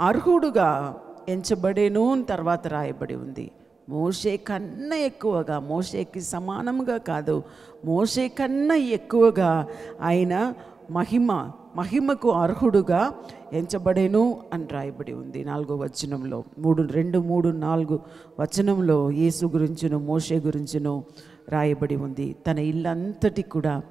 అర్హుడుగా ఎంచబడేను తర్వాత రాయబడి ఉంది. మోషే కన్నా ఎక్కువగా మోషేకి సమానంగా కాదు మోషే కన్నా ఎక్కువగా ఆయన మహిమ మహిమకు అర్హుడుగా ఎంచబడేను అని రాయబడి ఉంది నాలుగో వచనంలో. మూడు రెండు మూడు నాలుగు వచనంలో యేసు గురించును మోషే గురించును రాయబడి ఉంది. తన ఇల్లంతటి కూడా.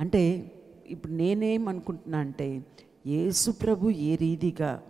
అంటే ఇప్పుడు నేనేమనుకుంటున్నా అంటే యేసు ప్రభు ఏ రీతిగా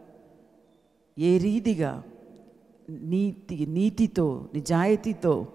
ఏ రీతిగా నీతి నీతితో నిజాయితీతో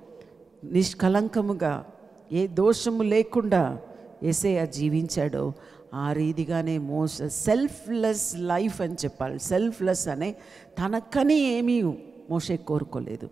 నిష్కలంకముగా ఏ దోషము లేకుండా ఏసయ్య జీవించాడో ఆ రీతిగానే మోస సెల్ఫ్లెస్ లైఫ్ అని చెప్పాలి. సెల్ఫ్లెస్ అనే తనకని ఏమీ మోసే కోరుకోలేదు.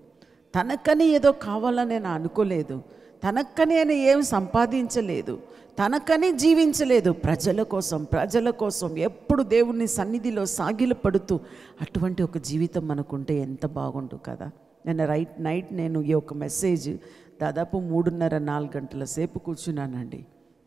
తనకని ఏదో కావాలని నేను అనుకోలేదు. తనక్కనే ఆయన ఏం సంపాదించలేదు తనకని జీవించలేదు. ప్రజల కోసం ప్రజల కోసం ఎప్పుడు దేవుని సన్నిధిలో సాగిలపడుతూ అటువంటి ఒక జీవితం మనకుంటే ఎంత బాగుండు కదా. నిన్న రైట్ నైట్ నేను ఈ యొక్క మెసేజ్ దాదాపు మూడున్నర నాలుగు గంటల సేపు కూర్చున్నానండి.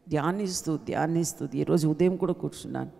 ధ్యానిస్తూ ధ్యానిస్తూ ఈరోజు ఉదయం కూడా కూర్చున్నాను.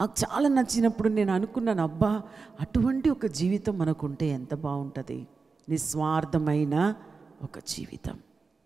నాకు చాలా నచ్చినప్పుడు నేను అనుకున్నాను అబ్బా అటువంటి ఒక జీవితం మనకుంటే ఎంత బాగుంటుంది. నిస్వార్థమైన ఒక జీవితం.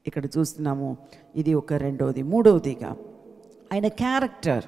ఇక్కడ చూస్తున్నాము. ఇది ఒక రెండవది మూడవదిగా ఆయన క్యారెక్టర్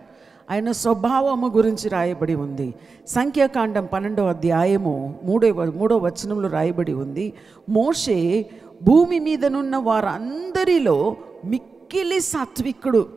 ఆయన స్వభావము గురించి రాయబడి ఉంది. సంఖ్యాకాండం పన్నెండవ అధ్యాయము మూడవ మూడో వచనంలో రాయబడి ఉంది. మోషే భూమి మీదనున్న వారందరిలో మిక్కిలి సాత్వికుడు.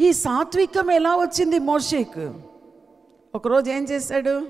ఈ సాత్వికం ఎలా వచ్చింది మోషేకు? ఒకరోజు ఏం చేశాడు?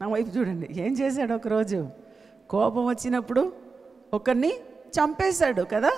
నా వైపు చూడండి. ఏం చేశాడు ఒకరోజు? కోపం వచ్చినప్పుడు ఒకరిని చంపేశాడు కదా?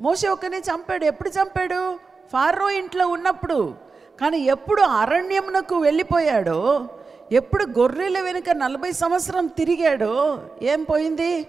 మోసే ఒక్కనే చంపాడు. ఎప్పుడు చంపాడు? ఫారో ఇంట్లో ఉన్నప్పుడు. కానీ ఎప్పుడు అరణ్యమునకు వెళ్ళిపోయాడో ఎప్పుడు గొర్రెల వెనుక నలభై సంవత్సరం తిరిగాడో ఏం పోయింది?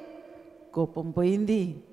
కోపం పోయింది.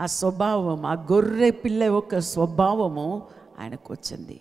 ఆ స్వభావం ఆ గొర్రె పిల్ల యొక్క స్వభావము ఆయనకు వచ్చింది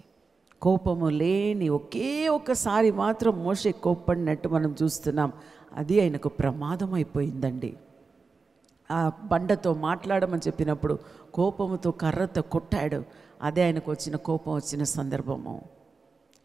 కోపము లేని ఒకే ఒక్కసారి మాత్రం మోసే కోప్పడినట్టు మనం చూస్తున్నాం. అది ఆయనకు ప్రమాదం అయిపోయిందండి ఆ బండతో మాట్లాడమని చెప్పినప్పుడు కోపముతో కర్రతో కొట్టాడు. అదే ఆయనకు వచ్చిన కోపం వచ్చిన సందర్భము.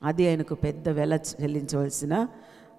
అది ఆయనకు పెద్ద వెల చెల్లించవలసిన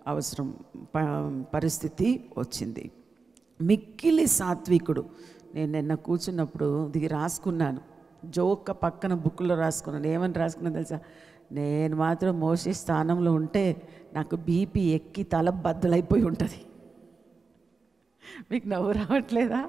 అవసరం ప- పరిస్థితి వచ్చింది. మిక్కిలి సాత్వికుడు నేను నిన్న కూర్చున్నప్పుడు దిగి రాసుకున్నాను. జోక్క పక్కన బుక్లో రాసుకున్నాను. ఏమని రాసుకున్నాను తెలుసా? నేను మాత్రం మోసే స్థానంలో ఉంటే నాకు బీపీ ఎక్కి తల బద్దలైపోయి ఉంటుంది. మీకు నవ్వు రావట్లేదా?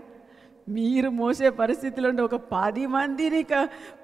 మీరు మోసే పరిస్థితిలో ఉండి ఒక పది మందిని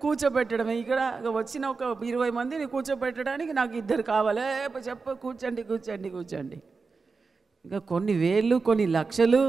కూర్చోబెట్టడం ఇక్కడ వచ్చిన ఒక ఇరవై మందిని కూర్చోబెట్టడానికి నాకు ఇద్దరు కావాలి. చెప్ప కూర్చోండి కూర్చోండి కూర్చోండి. ఇంకా కొన్ని వేలు కొన్ని లక్షలు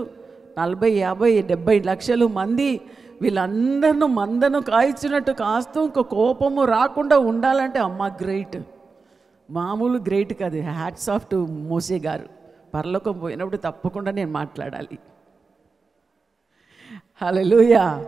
నలభై యాభై డెబ్బై లక్షలు మంది వీళ్ళందరూ మందను కాయిచ్చినట్టు కాస్తూ ఇంక కోపము రాకుండా ఉండాలంటే అమ్మ గ్రేట్. మామూలు గ్రేట్ కాదు. హ్యాట్స్ ఆఫ్ టు మోసే గారు. పరలోకం పోయినప్పుడు తప్పకుండా నేను మాట్లాడాలి. హల్లెలూయా.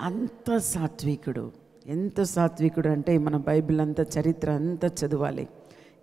అంత సాత్వికుడు. ఎంత సాత్వికుడు అంటే మన బైబిల్ అంతా చరిత్ర అంతా చదవాలి.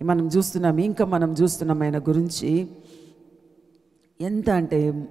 మనం చూస్తున్నాం ఇంకా మనం చూస్తున్నాం ఆయన గురించి. ఎంత అంటే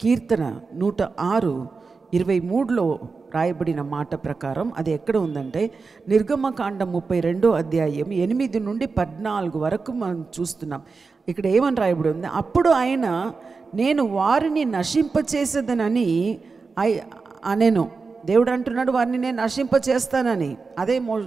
కీర్తన నూట ఆరు ఇరవై మూడులో రాయబడిన మాట ప్రకారం అది ఎక్కడ ఉందంటే నిర్గమకాండ ముప్పై రెండో అధ్యాయం ఎనిమిది నుండి పద్నాలుగు వరకు మనం చూస్తున్నాం. ఇక్కడ ఏమని రాయబడి ఉంది? అప్పుడు ఆయన నేను వారిని నశింపచేసేదనని ఐ- అనేను. దేవుడు అంటున్నాడు వారిని నేను నశింపచేస్తానని. అదే మో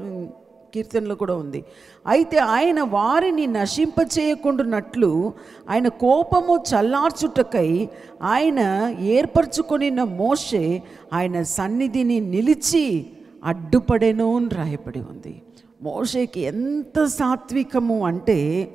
కీర్తనలో కూడా ఉంది. అయితే ఆయన వారిని నశింపచేయకుండానట్లు ఆయన కోపము చల్లార్చుటకై ఆయన ఏర్పరచుకొనిన మోషే ఆయన సన్నిధిని నిలిచి అడ్డుపడెను అని రాయబడి ఉంది. మోషేకి ఎంత సాత్వికము అంటే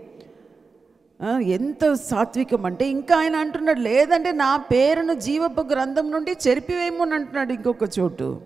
ఎంత సాత్వికం అంటే ఇంకా ఆయన అంటున్నాడు లేదంటే నా పేరును జీవపు గ్రంథం నుండి చెరిపివేయమని అంటున్నాడు ఇంకొక చోటు.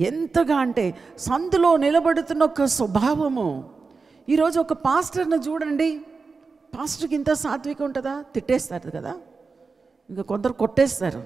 ఎంతగా అంటే సందులో నిలబడుతున్న ఒక స్వభావము. ఈరోజు ఒక పాస్టర్ని చూడండి. పాస్టర్కి ఇంత సాత్వికం ఉంటుందా? తిట్టేస్తారు కదా. ఇంకా కొందరు కొట్టేస్తారు.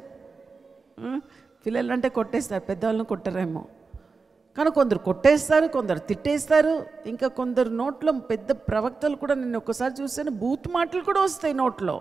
పిల్లలంటే పిల్లలు అంటే కొట్టేస్తారు పెద్దవాళ్ళని కొట్టరేమో. కానీ కొందరు కొట్టేస్తారు కొందరు తిట్టేస్తారు. ఇంకా కొందరు నోట్లో పెద్ద ప్రవక్తలు కూడా నేను ఒకసారి చూస్తే బూత్ మాటలు కూడా వస్తాయి నోట్లో.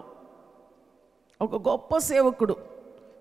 ఒక గొప్ప సేవకుడు.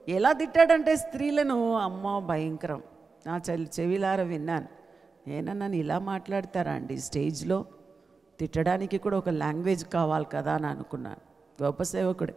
ఎలా తిట్టాడంటే స్త్రీలను అమ్మ భయంకరం. నా చెవి చెవిలార విన్నాను. నేనన్నాను ఇలా మాట్లాడతారా అండి స్టేజ్లో? తిట్టడానికి కూడా ఒక లాంగ్వేజ్ కావాలి కదా అని అనుకున్నాను. గొప్ప సేవకుడే.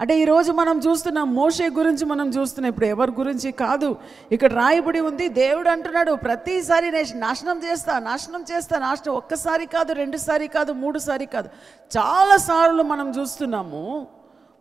అంటే ఈరోజు మనం చూస్తున్నాం మోషే గురించి మనం చూస్తున్నాం ఇప్పుడు ఎవరి గురించి కాదు. ఇక్కడ రాయబడి ఉంది దేవుడు అంటున్నాడు ప్రతిసారి నేను నాశనం చేస్తా నాశనం చేస్తా నాశనం ఒక్కసారి కాదు రెండుసారి కాదు మూడుసారి కాదు. చాలాసార్లు మనం చూస్తున్నాము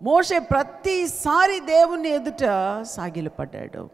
మోషే ప్రతిసారి దేవుని ఎదుట సాగిలపడ్డాడు.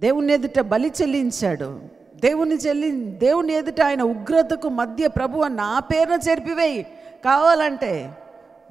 దేవుని ఎదుట బలి చెల్లించాడు. దేవుని చెల్లి దేవుని ఎదుట ఆయన ఉగ్రతకు మధ్య ప్రభు నా పేరున చెరిపివేయి. కావాలంటే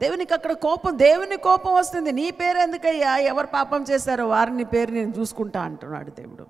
దేవునికి అక్కడ కోపం దేవుని కోపం వస్తుంది. నీ పేరు ఎందుకయ్యా? ఎవరు పాపం చేశారో వారిని పేరు నేను చూసుకుంటా అంటున్నాడు దేవుడు.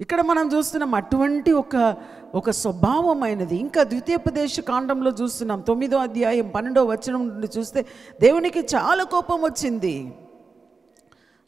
ఇక్కడ మనం చూస్తున్నాం అటువంటి ఒక ఒక స్వభావమైనది. ఇంకా ద్వితీయోపదేశ కాండంలో చూస్తున్నాం. తొమ్మిదో అధ్యాయం పన్నెండో వచనం నుండి చూస్తే దేవునికి చాలా కోపం వచ్చింది.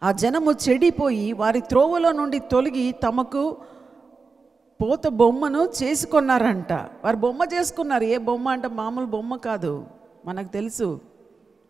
ఆ జనము చెడిపోయి వారి త్రోవలో నుండి తొలగి తమకు పోత బొమ్మను చేసుకున్నారంట. వారు బొమ్మ చేసుకున్నారు. ఏ బొమ్మ అంటే మామూలు బొమ్మ కాదు. మనకు తెలుసు.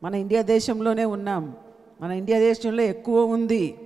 మన ఇండియా దేశంలోనే ఉన్నాం. మన ఇండియా దేశంలో ఎక్కువ ఉంది.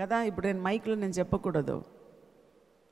కదా? ఇప్పుడు నేను మైక్లో నేను చెప్పకూడదు.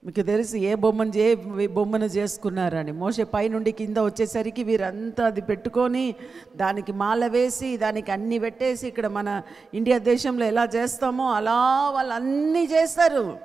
మీకు తెలుసు ఏ బొమ్మను ఏ బొమ్మను చేసుకున్నారని. మోసే పైనుండి కింద వచ్చేసరికి వీరంతా అది పెట్టుకొని దానికి మాల వేసి దానికి అన్నీ పెట్టేసి ఇక్కడ మన ఇండియా దేశంలో ఎలా చేస్తామో అలా వాళ్ళు అన్నీ చేస్తారు.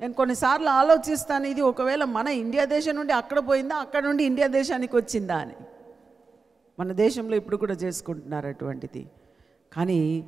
నేను కొన్నిసార్లు ఆలోచిస్తాను ఇది ఒకవేళ మన ఇండియా దేశం నుండి అక్కడ పోయిందా అక్కడ నుండి ఇండియా దేశానికి వచ్చిందా అని. మన దేశంలో ఇప్పుడు కూడా చేసుకుంటున్నారు అటువంటిది. కానీ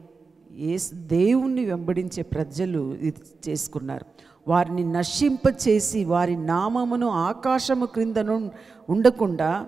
ఏ దేవుణ్ణి వెంబడించే ప్రజలు ఇది చేసుకున్నారు. వారిని నశింపచేసి వారి నామమును ఆకాశము క్రిందను ఉండకుండా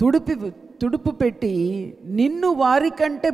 తుడిపి తుడుపు పెట్టి నిన్ను వారికంటే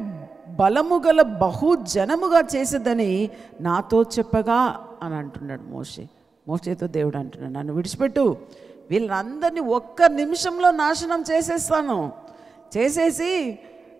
బలము గల బహు జనముగా చేసేదని నాతో చెప్పగా అని అంటున్నాడు మోషే. మోషేతో దేవుడు అంటున్నాడు నన్ను విడిచిపెట్టు. వీళ్ళందరినీ ఒక్క నిమిషంలో నాశనం చేసేస్తాను. చేసేసి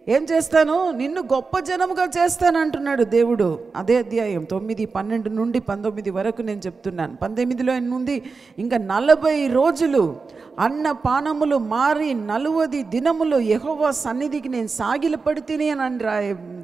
ఏం చేస్తాను? నిన్ను గొప్ప జనముగా చేస్తాను అంటున్నాడు దేవుడు. అదే అధ్యాయం తొమ్మిది పన్నెండు నుండి పంతొమ్మిది వరకు నేను చెప్తున్నాను. పంతొమ్మిదిలో నుండి ఇంకా నలభై రోజులు అన్న పానములు మారి నలువది దినములు యహోవ సన్నిధికి నేను సాగిలపడి తిని అని రా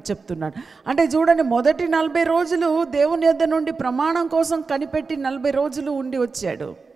చెప్తున్నాడు. అంటే చూడండి మొదటి నలభై రోజులు దేవుని యొద్ద నుండి ప్రమాణం కోసం కనిపెట్టి నలభై రోజులు ఉండి వచ్చాడు.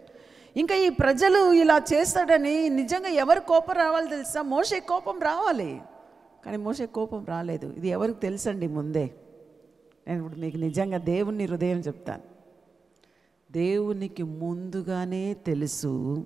ఇంకా ఈ ప్రజలు ఇలా చేస్తాడని నిజంగా ఎవరు కోపం రావాలి తెలుసా? మోసే కోపం రావాలి. కానీ మోసే కోపం రాలేదు. ఇది ఎవరికి తెలుసండి ముందే? నేను ఇప్పుడు మీకు నిజంగా దేవుని హృదయం చెప్తాను. దేవునికి ముందుగానే తెలుసు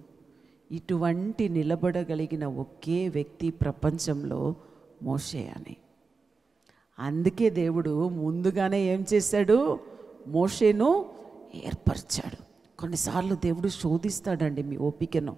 ఇటువంటి నిలబడగలిగిన ఒకే వ్యక్తి ప్రపంచంలో మోషే అని. అందుకే దేవుడు ముందుగానే ఏం చేశాడు? మోషేను ఏర్పరిచాడు. కొన్నిసార్లు దేవుడు శోధిస్తాడండి మీ ఓపికను.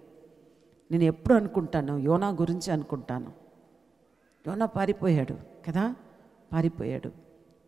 నేను ఎప్పుడు అనుకుంటాను? యోనా గురించి అనుకుంటాను. యోనా పారిపోయాడు కదా? పారిపోయాడు.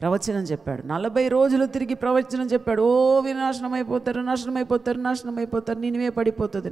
ప్రవచనం చెప్పాడు. నలభై రోజులు తిరిగి ప్రవచనం చెప్పాడు. ఓ వినాశనం అయిపోతారు నాశనం అయిపోతారు నాశనం అయిపోతారు నేనువే పడిపోతుంది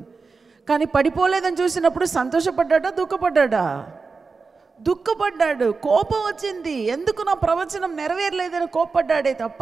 కానీ పడిపోలేదని చూసినప్పుడు సంతోషపడ్డాడా దుఃఖపడ్డాడా? దుఃఖపడ్డాడు కోపం వచ్చింది. ఎందుకు నా ప్రవచనం నెరవేరలేదని కోపడ్డాడే తప్ప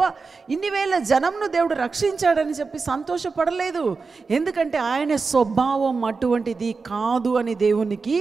ఇన్ని వేల జనంను దేవుడు రక్షించాడని చెప్పి సంతోషపడలేదు. ఎందుకంటే ఆయన స్వభావం అటువంటిది కాదు అని దేవునికి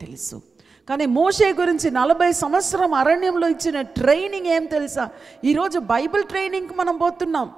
తెలుసు. కానీ మోషే గురించి నలభై సంవత్సరం అరణ్యంలో ఇచ్చిన ట్రైనింగ్ ఏం తెలుసా? ఈరోజు బైబిల్ ట్రైనింగ్కి మనం పోతున్నాం.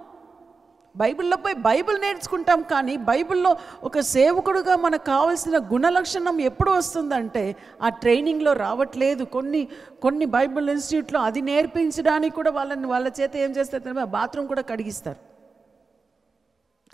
బైబిల్లో పోయి బైబిల్ నేర్చుకుంటాం కానీ బైబిల్లో ఒక సేవకుడుగా మనకు కావాల్సిన గుణలక్షణం ఎప్పుడు వస్తుందంటే ఆ ట్రైనింగ్లో రావట్లేదు. కొన్ని కొన్ని బైబిల్ ఇన్స్టిట్యూట్లో అది నేర్పించడానికి కూడా వాళ్ళని వాళ్ళ చేత ఏం చేస్తారు బాత్రూమ్ కూడా కడిగిస్తారు.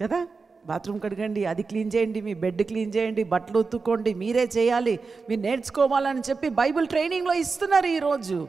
కదా? బాత్రూమ్ కడగండి అది క్లీన్ చేయండి మీ బెడ్ క్లీన్ చేయండి బట్టలు ఉత్తుకోండి మీరే చేయాలి మీరు నేర్చుకోవాలని చెప్పి బైబిల్ ట్రైనింగ్లో ఇస్తున్నారు ఈరోజు.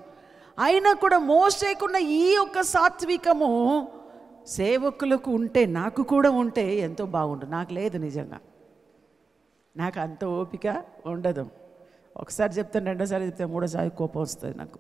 అయినా కూడా మోసేకున్న ఈ యొక్క సాత్వికము సేవకులకు ఉంటే నాకు కూడా ఉంటే ఎంతో బాగుండు. నాకు లేదు నిజంగా. నాకు అంత ఓపిక ఉండదు. ఒకసారి చెప్తాను రెండోసారి చెప్తే మూడోసారి కోపం వస్తుంది నాకు.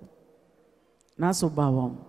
నా స్వభావం.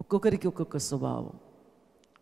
ఒక్కొక్కరికి ఒక్కొక్క స్వభావం.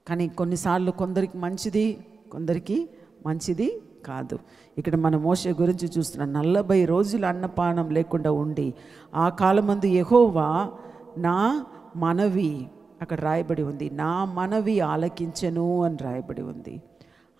కానీ కొన్నిసార్లు కొందరికి మంచిది కొందరికి మంచిది కాదు. ఇక్కడ మన మోస గురించి చూస్తున్న నలభై రోజులు అన్నపానం లేకుండా ఉండి ఆ కాలమందు యెహోవా నా మనవి అక్కడ రాయబడి ఉంది. నా మనవి ఆలకించెను అని రాయబడి ఉంది.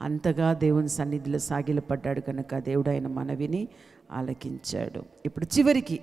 అంతగా దేవుని సన్నిధిలో సాగిలపడ్డాడు కనుక దేవుడు ఆయన మనవిని ఆలకించాడు. ఇప్పుడు చివరికి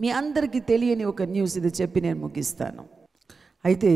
మీ అందరికీ తెలియని ఒక న్యూస్ ఇది చెప్పి నేను ముగిస్తాను. అయితే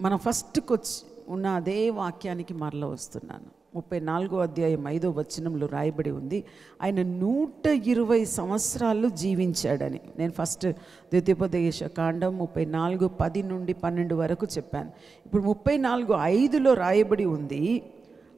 మనం ఫస్ట్కి వచ్చి ఉన్న అదే వాక్యానికి మరల వస్తున్నాను. ముప్పై నాలుగో అధ్యాయం ఐదో వచనంలో రాయబడి ఉంది. ఆయన నూట ఇరవై సంవత్సరాలు జీవించాడని. నేను ఫస్ట్ ద్వితీయోపదేశ కాండం ముప్పై నాలుగు పది నుండి పన్నెండు వరకు చెప్పాను. ఇప్పుడు ముప్పై నాలుగు ఐదులో రాయబడి ఉంది.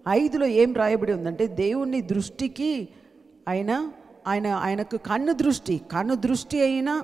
ఐదులో ఏం రాయబడి ఉందంటే దేవుని దృష్టికి ఆయన ఆయన ఆయనకు కన్ను దృష్టి కన్ను దృష్టి అయినా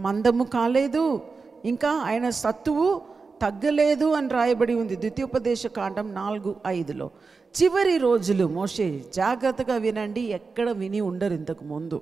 మందము కాలేదు ఇంకా ఆయన సత్తువు తగ్గలేదు అని రాయబడి ఉంది. ద్వితీయోపదేశ కాండం నాలుగు ఐదులో. చివరి రోజులు మోషే జాగ్రత్తగా వినండి ఎక్కడ విని ఉండరు ఇంతకు ముందు.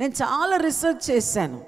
నేను చాలా రీసెర్చ్ చేశాను.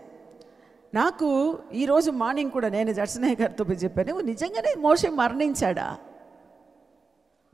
నాకు ఈరోజు మార్నింగ్ కూడా నేను జడ్సనయ్య గారితో చెప్పాను నిజంగానే మోషే మరణించాడా?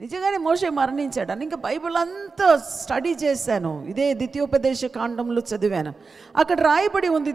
నిజంగానే మోషే మరణించాడు అని ఇంకా బైబిల్ అంతా స్టడీ చేశాను. ఇదే ద్వితీయోపదేశ కాండంలో చదివాను. అక్కడ రాయబడి ఉంది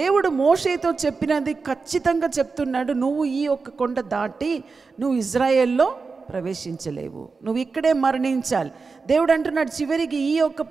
దేవుడు మోషేతో చెప్పినది ఖచ్చితంగా చెప్తున్నాడు నువ్వు ఈ ఒక్క కొండ దాటి నువ్వు ఇజ్రాయెల్లో ప్రవేశించలేవు. నువ్వు ఇక్కడే మరణించాలి. దేవుడు అంటున్నాడు చివరికి ఈ యొక్క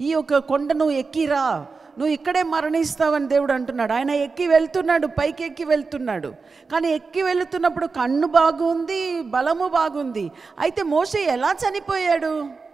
ఈ యొక్క కొండ నువ్వు ఎక్కిరా. నువ్వు ఇక్కడే మరణిస్తావని దేవుడు అంటున్నాడు ఆయన ఎక్కి వెళ్తున్నాడు పైకి ఎక్కి వెళ్తున్నాడు. కానీ ఎక్కి వెళుతున్నప్పుడు కన్ను బాగుంది బలము బాగుంది. అయితే మోసే ఎలా చనిపోయాడు?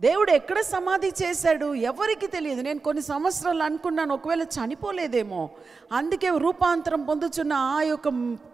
దేవుడు ఎక్కడ సమాధి చేశాడు ఎవరికి తెలియదు. నేను కొన్ని సంవత్సరాలు అనుకున్నాను ఒకవేళ చనిపోలేదేమో. అందుకే రూపాంతరం పొందుచున్న ఆ యొక్క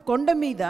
కొండ మీద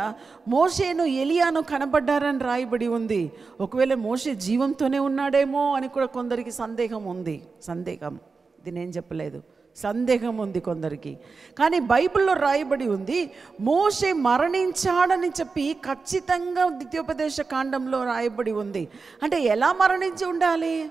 మోషేను ఎలియాను కనబడ్డారని రాయబడి ఉంది. ఒకవేళ మోషే జీవంతోనే ఉన్నాడేమో అని కూడా కొందరికి సందేహం ఉంది. సందేహం. ఇది నేను చెప్పలేదు. సందేహం ఉంది కొందరికి. కానీ బైబిల్లో రాయబడి ఉంది మోషే మరణించాడని చెప్పి ఖచ్చితంగా ద్వితీయోపదేశ కాండంలో రాయబడి ఉంది. అంటే ఎలా మరణించి ఉండాలి?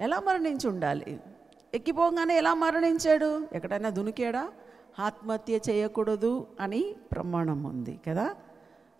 ఎలా మరణించి ఉండాలి? ఎక్కిపోగానే ఎలా మరణించాడు? ఎక్కడైనా దునికాడా? ఆత్మహత్య చేయకూడదు అని ప్రమాణం ఉంది కదా?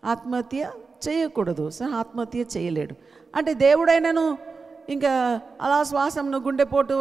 ఆత్మహత్య చేయకూడదు. సరే ఆత్మహత్య చేయలేడు. అంటే దేవుడైనను ఇంకా అలా శ్వాసంను గుండెపోటు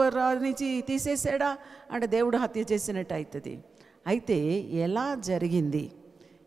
నుంచి తీసేసాడా? అంటే దేవుడు హత్య చేసినట్టు అవుతుంది అయితే ఎలా జరిగింది?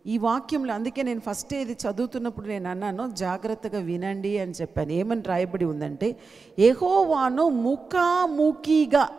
ఈ వాక్యంలో అందుకే నేను ఫస్ట్ ఇది చదువుతున్నప్పుడు నేను అన్నాను జాగ్రత్తగా వినండి అని చెప్పాను. ఏమని రాయబడి ఉందంటే ఎహోవాను ముఖాముఖిగా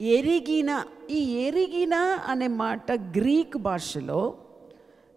ఎరిగిన ఈ ఎరిగిన అనే మాట గ్రీక్ భాషలో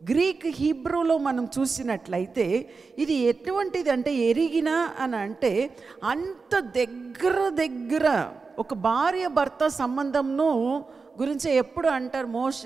గ్రీక్ హీబ్రూలో మనం చూసినట్లయితే ఇది ఎటువంటిది అంటే ఎరిగిన అని అంటే అంత దగ్గర దగ్గర ఒక భార్య భర్త సంబంధంను గురించి ఎప్పుడు అంటారు? మోష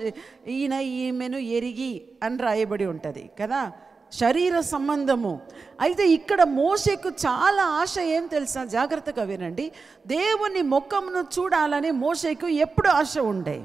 ఈయన ఈమెను ఎరిగి అని రాయబడి ఉంటుంది కదా? శరీర సంబంధము. అయితే ఇక్కడ మోషకు చాలా ఆశ ఏం తెలుసా? జాగ్రత్తగా వినండి. దేవుని ముఖమును చూడాలని మోషకు ఎప్పుడు ఆశ ఉండే.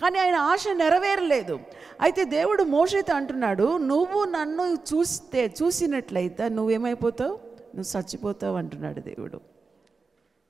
కానీ ఆయన ఆశ నెరవేరలేదు. అయితే దేవుడు మోషేతో అంటున్నాడు నువ్వు నన్ను చూస్తే చూసినట్లయితే నువ్వేమైపోతావు? నువ్వు చచ్చిపోతావు అంటున్నాడు దేవుడు.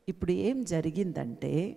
ఇప్పుడు ఏం జరిగిందంటే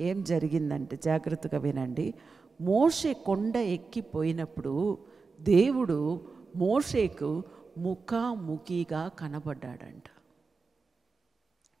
ఏం జరిగిందంటే జాగ్రత్తగా వినండి. మోషే కొండ ఎక్కిపోయినప్పుడు దేవుడు మోషేకు ముఖాముఖిగా కనబడ్డాడంట.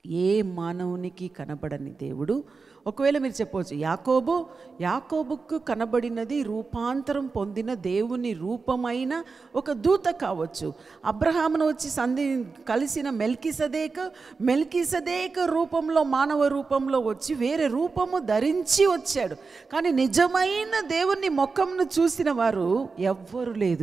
ఏ మానవునికి కనబడని దేవుడు ఒకవేళ మీరు చెప్పవచ్చు యాకోబు యాకోబుకు కనబడినది రూపాంతరం పొందిన దేవుని రూపమైన ఒక దూత కావచ్చు. అబ్రహామును వచ్చి సంధి కలిసిన మెల్కిసదేక మెల్కిసదేక రూపంలో మానవ రూపంలో వచ్చి వేరే రూపము ధరించి వచ్చాడు. కానీ నిజమైన దేవుని ముఖంను చూసిన వారు ఎవ్వరు లేదు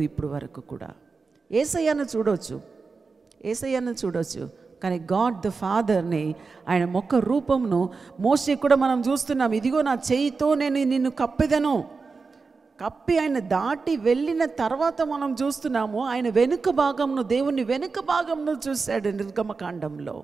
ఇప్పుడు వరకు కూడా. ఏసయ్యను చూడవచ్చు ఏసయ్యను చూడవచ్చు కానీ గాడ్ ద ఫాదర్ని ఆయన మొక్క రూపంను మోసే కూడా మనం చూస్తున్నాం. ఇదిగో నా చేయితో నేను నిన్ను కప్పెదను. కప్పి ఆయన దాటి వెళ్ళిన తర్వాత మనం చూస్తున్నాము ఆయన వెనుక భాగంను దేవుని వెనుక భాగంను చూశాడు నిర్గమకాండంలో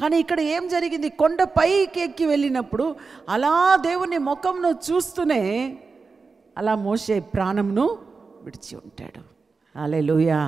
కానీ ఇక్కడ ఏం జరిగింది? కొండ పైకి ఎక్కి వెళ్ళినప్పుడు అలా దేవుని ముఖంను చూస్తూనే అలా మోసే ప్రాణంను విడిచి ఉంటాడు. అలెలుయా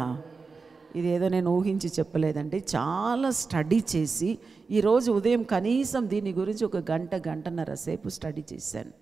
ఇది ఏదో నేను ఊహించి చెప్పలేదండి. చాలా స్టడీ చేసి ఈరోజు ఉదయం కనీసం దీని గురించి ఒక గంట గంటన్నర సేపు స్టడీ చేశాను.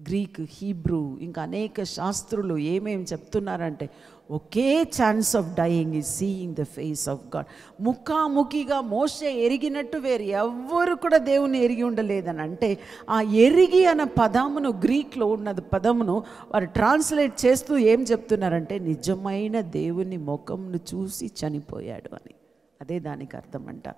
గ్రీక్ హీబ్రూ ఇంకా అనేక శాస్త్రులు ఏమేమి చెప్తున్నారంటే ఒకే chance of dying is seeing the face of God ముఖాముఖిగా మోస ఎరిగినట్టు వేరు ఎవ్వరు కూడా దేవుని ఎరిగి ఉండలేదని. అంటే ఆ ఎరిగి అన్న పదమును గ్రీక్లో ఉన్న పదమును వారు ట్రాన్స్లేట్ చేస్తూ ఏం చెప్తున్నారంటే నిజమైన దేవుని ముఖంను చూసి చనిపోయాడు అని. అదే దానికి అర్థం అంట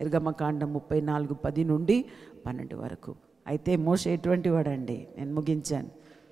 నిర్గమకాండం ముప్పై నాలుగు పది నుండి పన్నెండు వరకు. అయితే మోష ఎటువంటి వాడండి? నేను ముగించాను.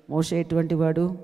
మోష ఎటువంటి వాడు?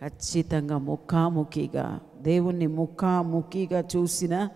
ఖచ్చితంగా ముఖాముఖిగా దేవుణ్ణి ముఖాముఖిగా చూసిన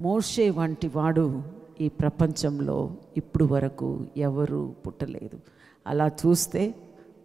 మోషే వంటి వాడు ఈ ప్రపంచంలో ఇప్పుడు వరకు ఎవరు పుట్టలేదు. అలా చూస్తే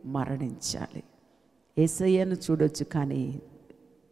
మరణించాలి. ఏసయ్యను చూడొచ్చు కానీ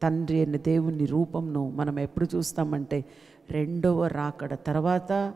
తండ్రి అయిన దేవుని రూపంను మనం ఎప్పుడు చూస్తామంటే రెండవ రాకడ తర్వాత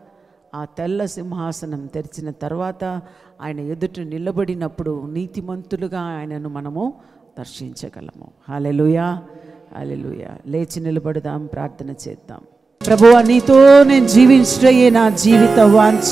ఆ తెల్ల సింహాసనం తెరిచిన తర్వాత ఆయన ఎదుట నిలబడినప్పుడు నీతిమంతులుగా ఆయనను మనము దర్శించగలము. హాలెలుయా హాలెలుయా లేచి నిలబడదాం ప్రార్థన చేద్దాం. ప్రభువా నీతో నేను జీవించటయే నా జీవిత వాంఛ.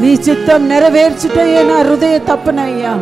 నీ చిత్తం నెరవేర్చుటయే నా హృదయ తప్పనయ్యా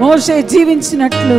మోషే జీవించినట్లు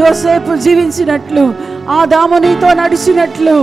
యోసేపు జీవించినట్లు ఆ దాము నీతో నడిచినట్లు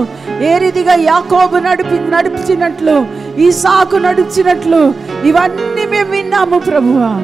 ఏ రీతిగా యాకోబు నడిపి నడిపించినట్లు ఈ సాకు నడిచినట్లు ఇవన్నీ మేము విన్నాము ప్రభువా.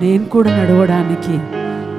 నేను కూడా నడవడానికి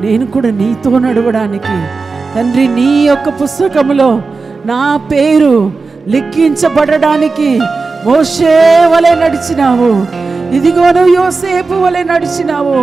నేను కూడా నీతో నడవడానికి తండ్రి నీ యొక్క పుస్తకములో నా పేరు లిఖించబడడానికి మోషే వలె నడిచినావు. ఇదిగో నువ్వు యోసేపు వలె నడిచినావు.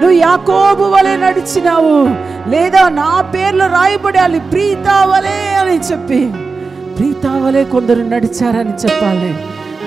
నువ్వు యాకోబు వలె నడిచినావు. లేదా నా పేర్లు రాయబడాలి ప్రీతావలే అని చెప్పి. ప్రీతావలే కొందరు నడిచారని చెప్పాలి.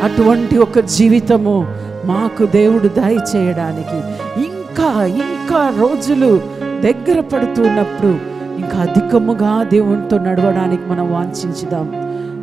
అటువంటి ఒక జీవితము మాకు దేవుడు దయచేయడానికి ఇంకా ఇంకా రోజులు దగ్గర పడుతున్నప్పుడు ఇంకా అధికముగా దేవునితో నడవడానికి మనం వాంఛించుదాం.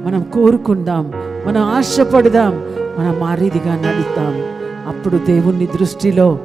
మనం కోరుకుందాం. మనం ఆశపడదాం. మనం మారీదిగా నడుద్దాం. అప్పుడు దేవుని దృష్టిలో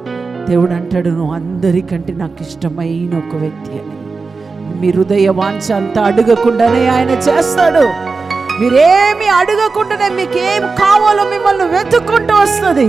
దేవుడు అంటాడు నువ్వు అందరికంటే నాకు ఇష్టమైన ఒక వ్యక్తి అని. మీ హృదయ వాంఛ అంతా అడగకుండానే ఆయన చేస్తాడు. మీరేమి అడగకుండానే మీకు ఏం కావాలో మిమ్మల్ని వెతుక్కుంటూ వస్తుంది.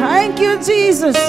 Thank you Jesus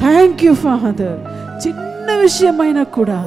thank you father చిన్న విషయమైనా కూడా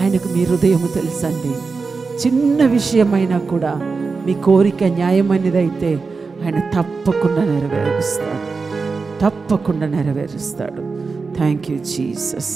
ఆయనకు మీ హృదయం తెలుసండి. చిన్న విషయమైనా కూడా మీ కోరిక న్యాయమైనదైతే ఆయన తప్పకుండా నెరవేరుస్తాడు. తప్పకుండా నెరవేరుస్తాడు. Thank you Jesus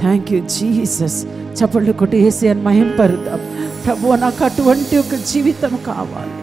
thank you Jesus చప్పళ్ళు కొట్టి వేసి అని మహింపరుద్దాం. ప్రభు నాకు అటువంటి ఒక జీవితం కావాలి.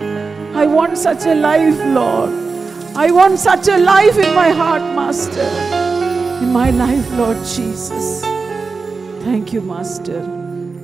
I want such a life Lord I want such a life in my heart master in my life Lord Jesus thank you master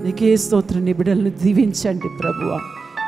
నీకే స్తోత్రం నీ దీవించండి ప్రభువ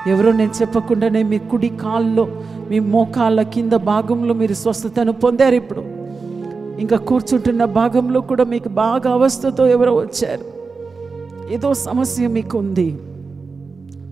ఎవరో నేను చెప్పకుండానే మీ కుడి కాల్లో మీ మోకాళ్ళ కింద భాగంలో మీరు స్వస్థతను పొందారు ఇప్పుడు. ఇంకా కూర్చుంటున్న భాగంలో కూడా మీకు బాగా అవస్థతో ఎవరో వచ్చారు. ఏదో సమస్య మీకు ఉంది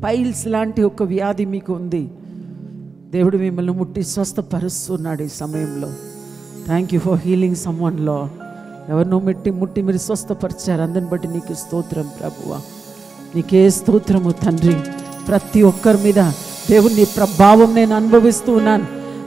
పైల్స్ లాంటి ఒక వ్యాధి మీకు ఉంది. దేవుడు మిమ్మల్ని ముట్టి స్వస్థపరుస్తున్నాడు ఈ సమయంలో. థ్యాంక్ యూ ఫర్ హీలింగ్ సమ్వన్లో ఎవరినో మెట్టి ముట్టి మీరు స్వస్థపరిచారు. అందరిని బట్టి నీకు స్తోత్రం ప్రభువ. నీకే స్తోత్రము తండ్రి. ప్రతి ఒక్కరి మీద దేవుని ప్రభావం నేను అనుభవిస్తూ ఉన్నాను.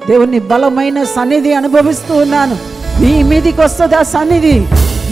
దేవుని బలమైన సన్నిధి అనుభవిస్తూ ఉన్నాను. మీ మీదికి వస్తుంది ఆ సన్నిధి.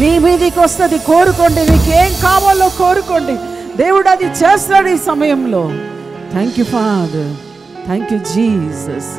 మీ మీదికి వస్తుంది. కోరుకోండి. మీకు ఏం కావాలో కోరుకోండి. దేవుడు అది చేస్తాడు ఈ సమయంలో. Thank you father thank you Jesus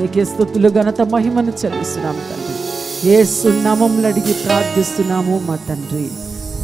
నీకే స్థుతులు ఘనత మహిమను చెల్లిస్తున్నాము తండ్రి. ఏ సున్నామంలో అడిగి ప్రార్థిస్తున్నాము మా తండ్రి.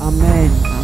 ఆమెన్